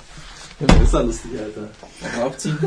Junge, ist ja lustig, Alter. äh, abziehen.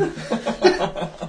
Ach,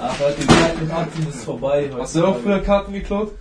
heute die Zeit mit Abziehen ist vorbei. Hast du auch früher Karten geklaut?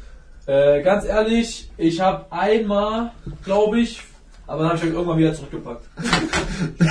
Äh, ganz ehrlich, ich habe einmal, glaube ich, aber dann habe ich euch irgendwann wieder zurückgepackt.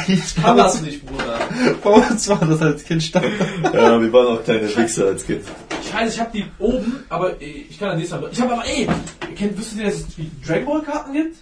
Ich kann das nicht, Bruder. Bei uns war das als Kind stand. Ja, wir waren auch kleine Wichser als Kind. Scheiße, ich habe die oben, aber äh, ich kann da nächstes Mal. Ich habe aber, ey, kennt, wüsstet ihr, dass es Dragon Ball Karten gibt?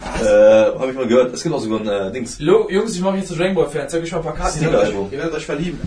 Äh, hab ich mal gehört. Es gibt auch sogar ein äh, Dings. Lo- Jungs, ich mache jetzt zu Dragon Ball Fan. Zeig euch mal ein paar Karten. Ihr werdet euch verlieben.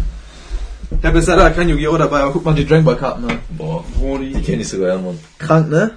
Ich habe jetzt leider kein Yu-Gi-Oh! dabei, aber guck mal die Dragon Ball Karten an. Boah, Brody. die kenne ich sogar, ja, Mann. Krank, ne?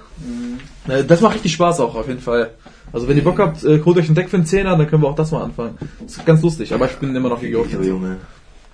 Ja, Das macht richtig Spaß auch, auf jeden Fall. Also wenn ihr Bock habt, äh, holt euch ein Deck für einen Zehner, dann können wir auch das mal anfangen. Das ist ganz lustig, aber ich bin immer noch Yu-Gi-Oh! Junge.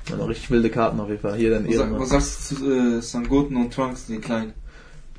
Ja, noch richtig wilde Karten auf jeden Fall. Hier dann Was, sag- Ehrenmann. was sagst du zu äh, Sangoten und Trunks, den kleinen?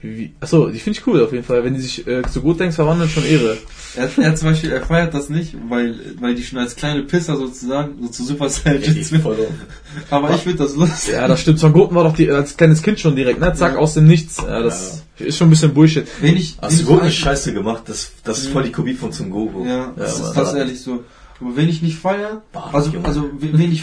Wie- Achso, die finde ich cool auf jeden Fall. Wenn die sich äh, zu gut denkst, verwandeln, schon Ehre. Er, er zum Beispiel, er feiert das nicht, weil, weil die schon als kleine Pisser sozusagen, so zu Super Saiyajins voll Aber ich finde das lustig. Ja, das stimmt. Son Goten war doch die, als kleines Kind schon direkt, ne? Zack, Ja. aus dem Nichts. Ja, das ist schon ein bisschen Bullshit. Wen ich, Hast du wen gut ich nicht scheiße gemacht? Das, das ist voll die Kopie von Son Goku. Ja, das Ja, ist das ehrlich so. Aber wen ich nicht feier, also, also wen wen ich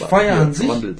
feier an sich, Verwandelt.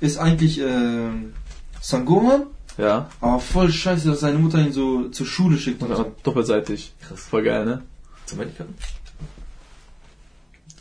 ist eigentlich ähm, Sangohan, Ja. aber voll scheiße, dass seine Mutter ihn so zur Schule schickt und so. Doppelseitig. Krass. Voll geil, ne? Zum Medikanten?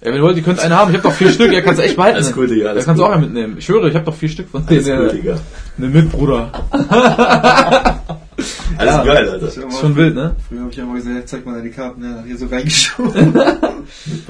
Ja, wenn ihr wollt, ihr könnt einen haben. Ich hab doch vier Stück, ihr kannst echt behalten. Alles cool, Digga, alles Das kannst du cool. auch ja mitnehmen. Ich schwöre, ich hab doch vier Stück von Alles denen. cool, Digga. Ne Mitbruder. Alles Ja. geil, Alter. Schon wild, ne? Früher habe ich immer gesagt, ja, zeig mal deine Karten? Hat hier so reingeschoben.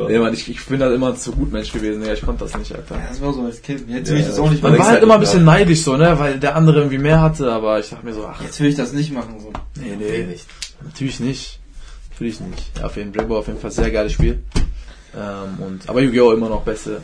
Nee, Mann, ich, ich bin halt immer zu gut Mensch gewesen. Ja, ich konnte das nicht, Alter. Ja, das war so als Kind. Jetzt Ja, will ich das auch nicht Man machen. war denkst halt immer ein bisschen neidisch so, ne? Weil der andere irgendwie mehr hatte, aber ich dachte mir so, ach, Jetzt will ich das nicht machen, so. nee, Nee, nee, nicht. natürlich nicht. Natürlich nicht. Ja, auf jeden Fall, Dragon Ball auf jeden Fall sehr geiles Spiel. Ähm, und, aber Yu-Gi-Oh! immer noch beste.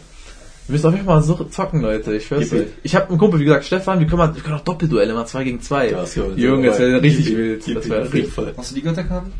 Wir müssen auf jeden Fall mal so zocken, Leute. Ich schwör's euch. Ich habe einen Kumpel, wie gesagt, Stefan, wir können, mal, wir können auch Doppelduelle mal zwei gegen zwei. Ja, das können wir Junge, so das wäre richtig Yippie, wild. Das Yippie, wäre richtig. Fall. Hast du die Götterkarten?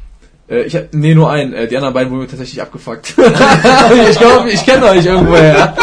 Äh, ich hab, nee, nur einen. Äh, die anderen beiden wurden mir tatsächlich abgefuckt. ich glaube, ich kenne euch irgendwoher.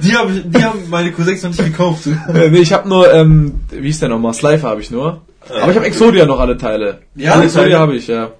die, haben, die haben meine Cousins noch nicht gekauft. Äh, nee, ich habe nur, ähm, wie hieß der nochmal? Slifer habe ich nur. Aber ich habe Exodia noch alle Teile. Ja, alle Exodia habe ich, ja.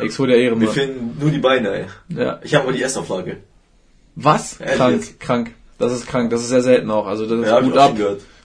Exodia Ehrenmann. fehlen nur die Beine, ey. Ja. Ich habe aber die Erstauflage. Was? Ehrlich Krank, jetzt? krank. Das ist krank. Das ist sehr selten auch. Also das ist Ja, auch ab.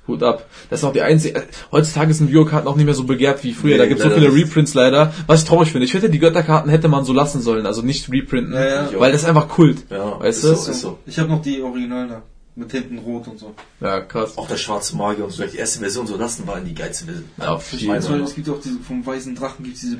Hut ab. Das ist auch die einzige. äh, Heutzutage sind Yu-Gi-Oh-Karten auch nicht mehr so begehrt wie früher. Nee, da gibt es so viele. Reprints leider. Was ich traurig finde. Ich finde, die Götterkarten hätte man so lassen sollen. Also nicht reprinten. Ja, ja. Weil das ist einfach Kult. Ja, Weißt ist du? so, ist so. Ich habe noch die Originalen da. Mit hinten rot und so. Ja, krass. Auch der schwarze Magier und so. Die erste Version so lassen waren die geilste Version. Ja, auf jeden Fall. es gibt auch diese, vom weißen Drachen gibt's diese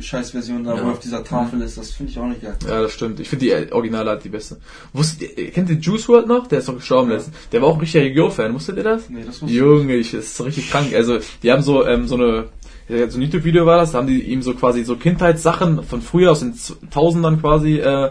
Scheißversion da, Ja. wo auf dieser Tafel ist. Das finde ich auch nicht geil. Ja, das stimmt. Ich finde die Originale halt die beste. Wusstet ihr, kennt ihr Juice WRLD noch? Der ist doch gestorben Ja. letztens. Der war auch ein richtiger Yu-Gi-Oh-Fan. Wusstet ihr das? Nee, das wusste ich Junge, ich, das ist so richtig krank. Also, die haben so, ähm, so eine, so ein YouTube-Video war das, da haben die ihm so quasi so Kindheitssachen von früher aus den Tausendern quasi, äh,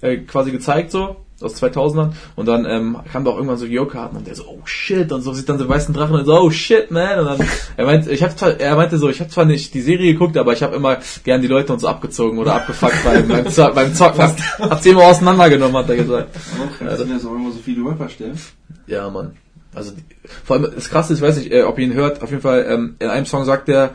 äh, quasi gezeigt so. Aus 2000ern und dann ähm, kam da auch irgendwann so Yu-Karten und der so oh shit und so sieht dann so weißen Drachen und so oh shit man und dann er meinte ich habe zwar er meinte so ich habe zwar nicht die Serie geguckt aber ich habe immer gern die Leute und so abgezogen oder abgefuckt beim beim, Zock, beim Zocken hat, hat sie immer auseinandergenommen hat er gesagt Auch, das sind ja so immer so viele Rapper stellen. ja, Mann. Also die, vor allem das Krasse ist, ich weiß nicht, äh, ob ihr ihn hört, auf jeden Fall, ähm, in einem Song sagt er,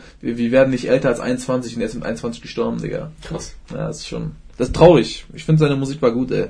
wir, wir werden nicht älter als 21 und er ist mit 21 gestorben, Digga. Krass. Ja, das ist schon. Das ist traurig. Ich finde seine Musik war gut, ey.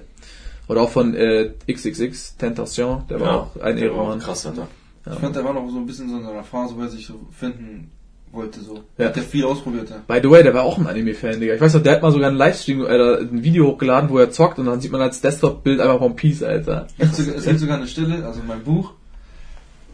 Oder auch von äh, XXX, Tentation, der war auch ein Ehrenmann. Krass, Alter. Ja. Ich fand, der war noch so ein bisschen so in seiner Phase, wo er sich so finden wollte, so. Ja. Hat der viel ausprobiert, ja. By the way, der war auch ein Anime-Fan, Digga. Ich weiß noch, der hat mal sogar einen Livestream, äh, ein Video hochgeladen, wo er zockt und dann sieht man als Desktop-Bild einfach One Piece, Alter. Es gibt, sogar, eine Stelle, also in meinem Buch,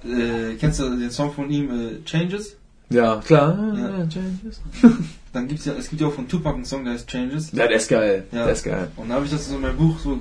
äh, kennst du den Song von ihm, äh, Changes? Ja, klar. Ja. Changes. Dann gibt's ja, es gibt ja auch von Tupac einen Song, der heißt Changes. Ja, der ist geil. Ja. Der ist geil. Und da habe ich das so in meinem Buch so,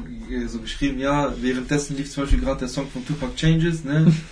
so geschrieben, ja, währenddessen lief zum Beispiel gerade der Song von Tupac Changes, ne?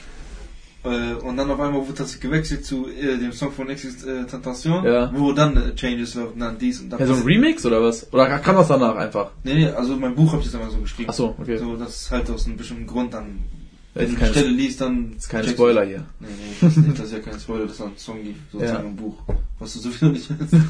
Äh, und dann auf einmal wurde das gewechselt zu äh, dem Song von Exit äh, Tentation, Ja. wo dann äh, Changes läuft und dann dies und dann. Ja, so ein Remix oder was? Oder kann das danach einfach? nee, nee, also mein Buch habe ich das einmal so geschrieben. Ach so, okay. So, das ist halt aus einem bestimmten Grund dann. Ja, Wenn ist du die kein- Stelle liest, dann. ist kein Spoiler hier. Nee, nee, das ist, nicht, das ist ja kein Spoiler, dass da ein Song sozusagen Ja. im Buch. Was du sowieso nicht willst.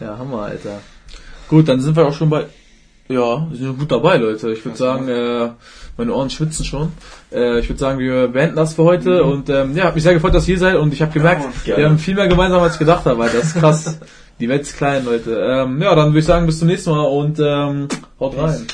Ja, Hammer, Alter. Gut, dann sind wir auch schon bei. Ja, wir sind gut dabei, Leute. Ich würde sagen, äh, meine Ohren schwitzen schon. Äh, ich würde sagen, wir beenden das für heute. Und ähm, ja, hab mich sehr gefreut, dass ihr hier seid. Und ich habe gemerkt, Mann. wir haben viel mehr gemeinsam, als ich gedacht habe. Alter. Das ist krass. Die Welt ist klein, Leute. Ähm, ja, dann würde ich sagen, bis zum nächsten Mal und ähm, haut rein.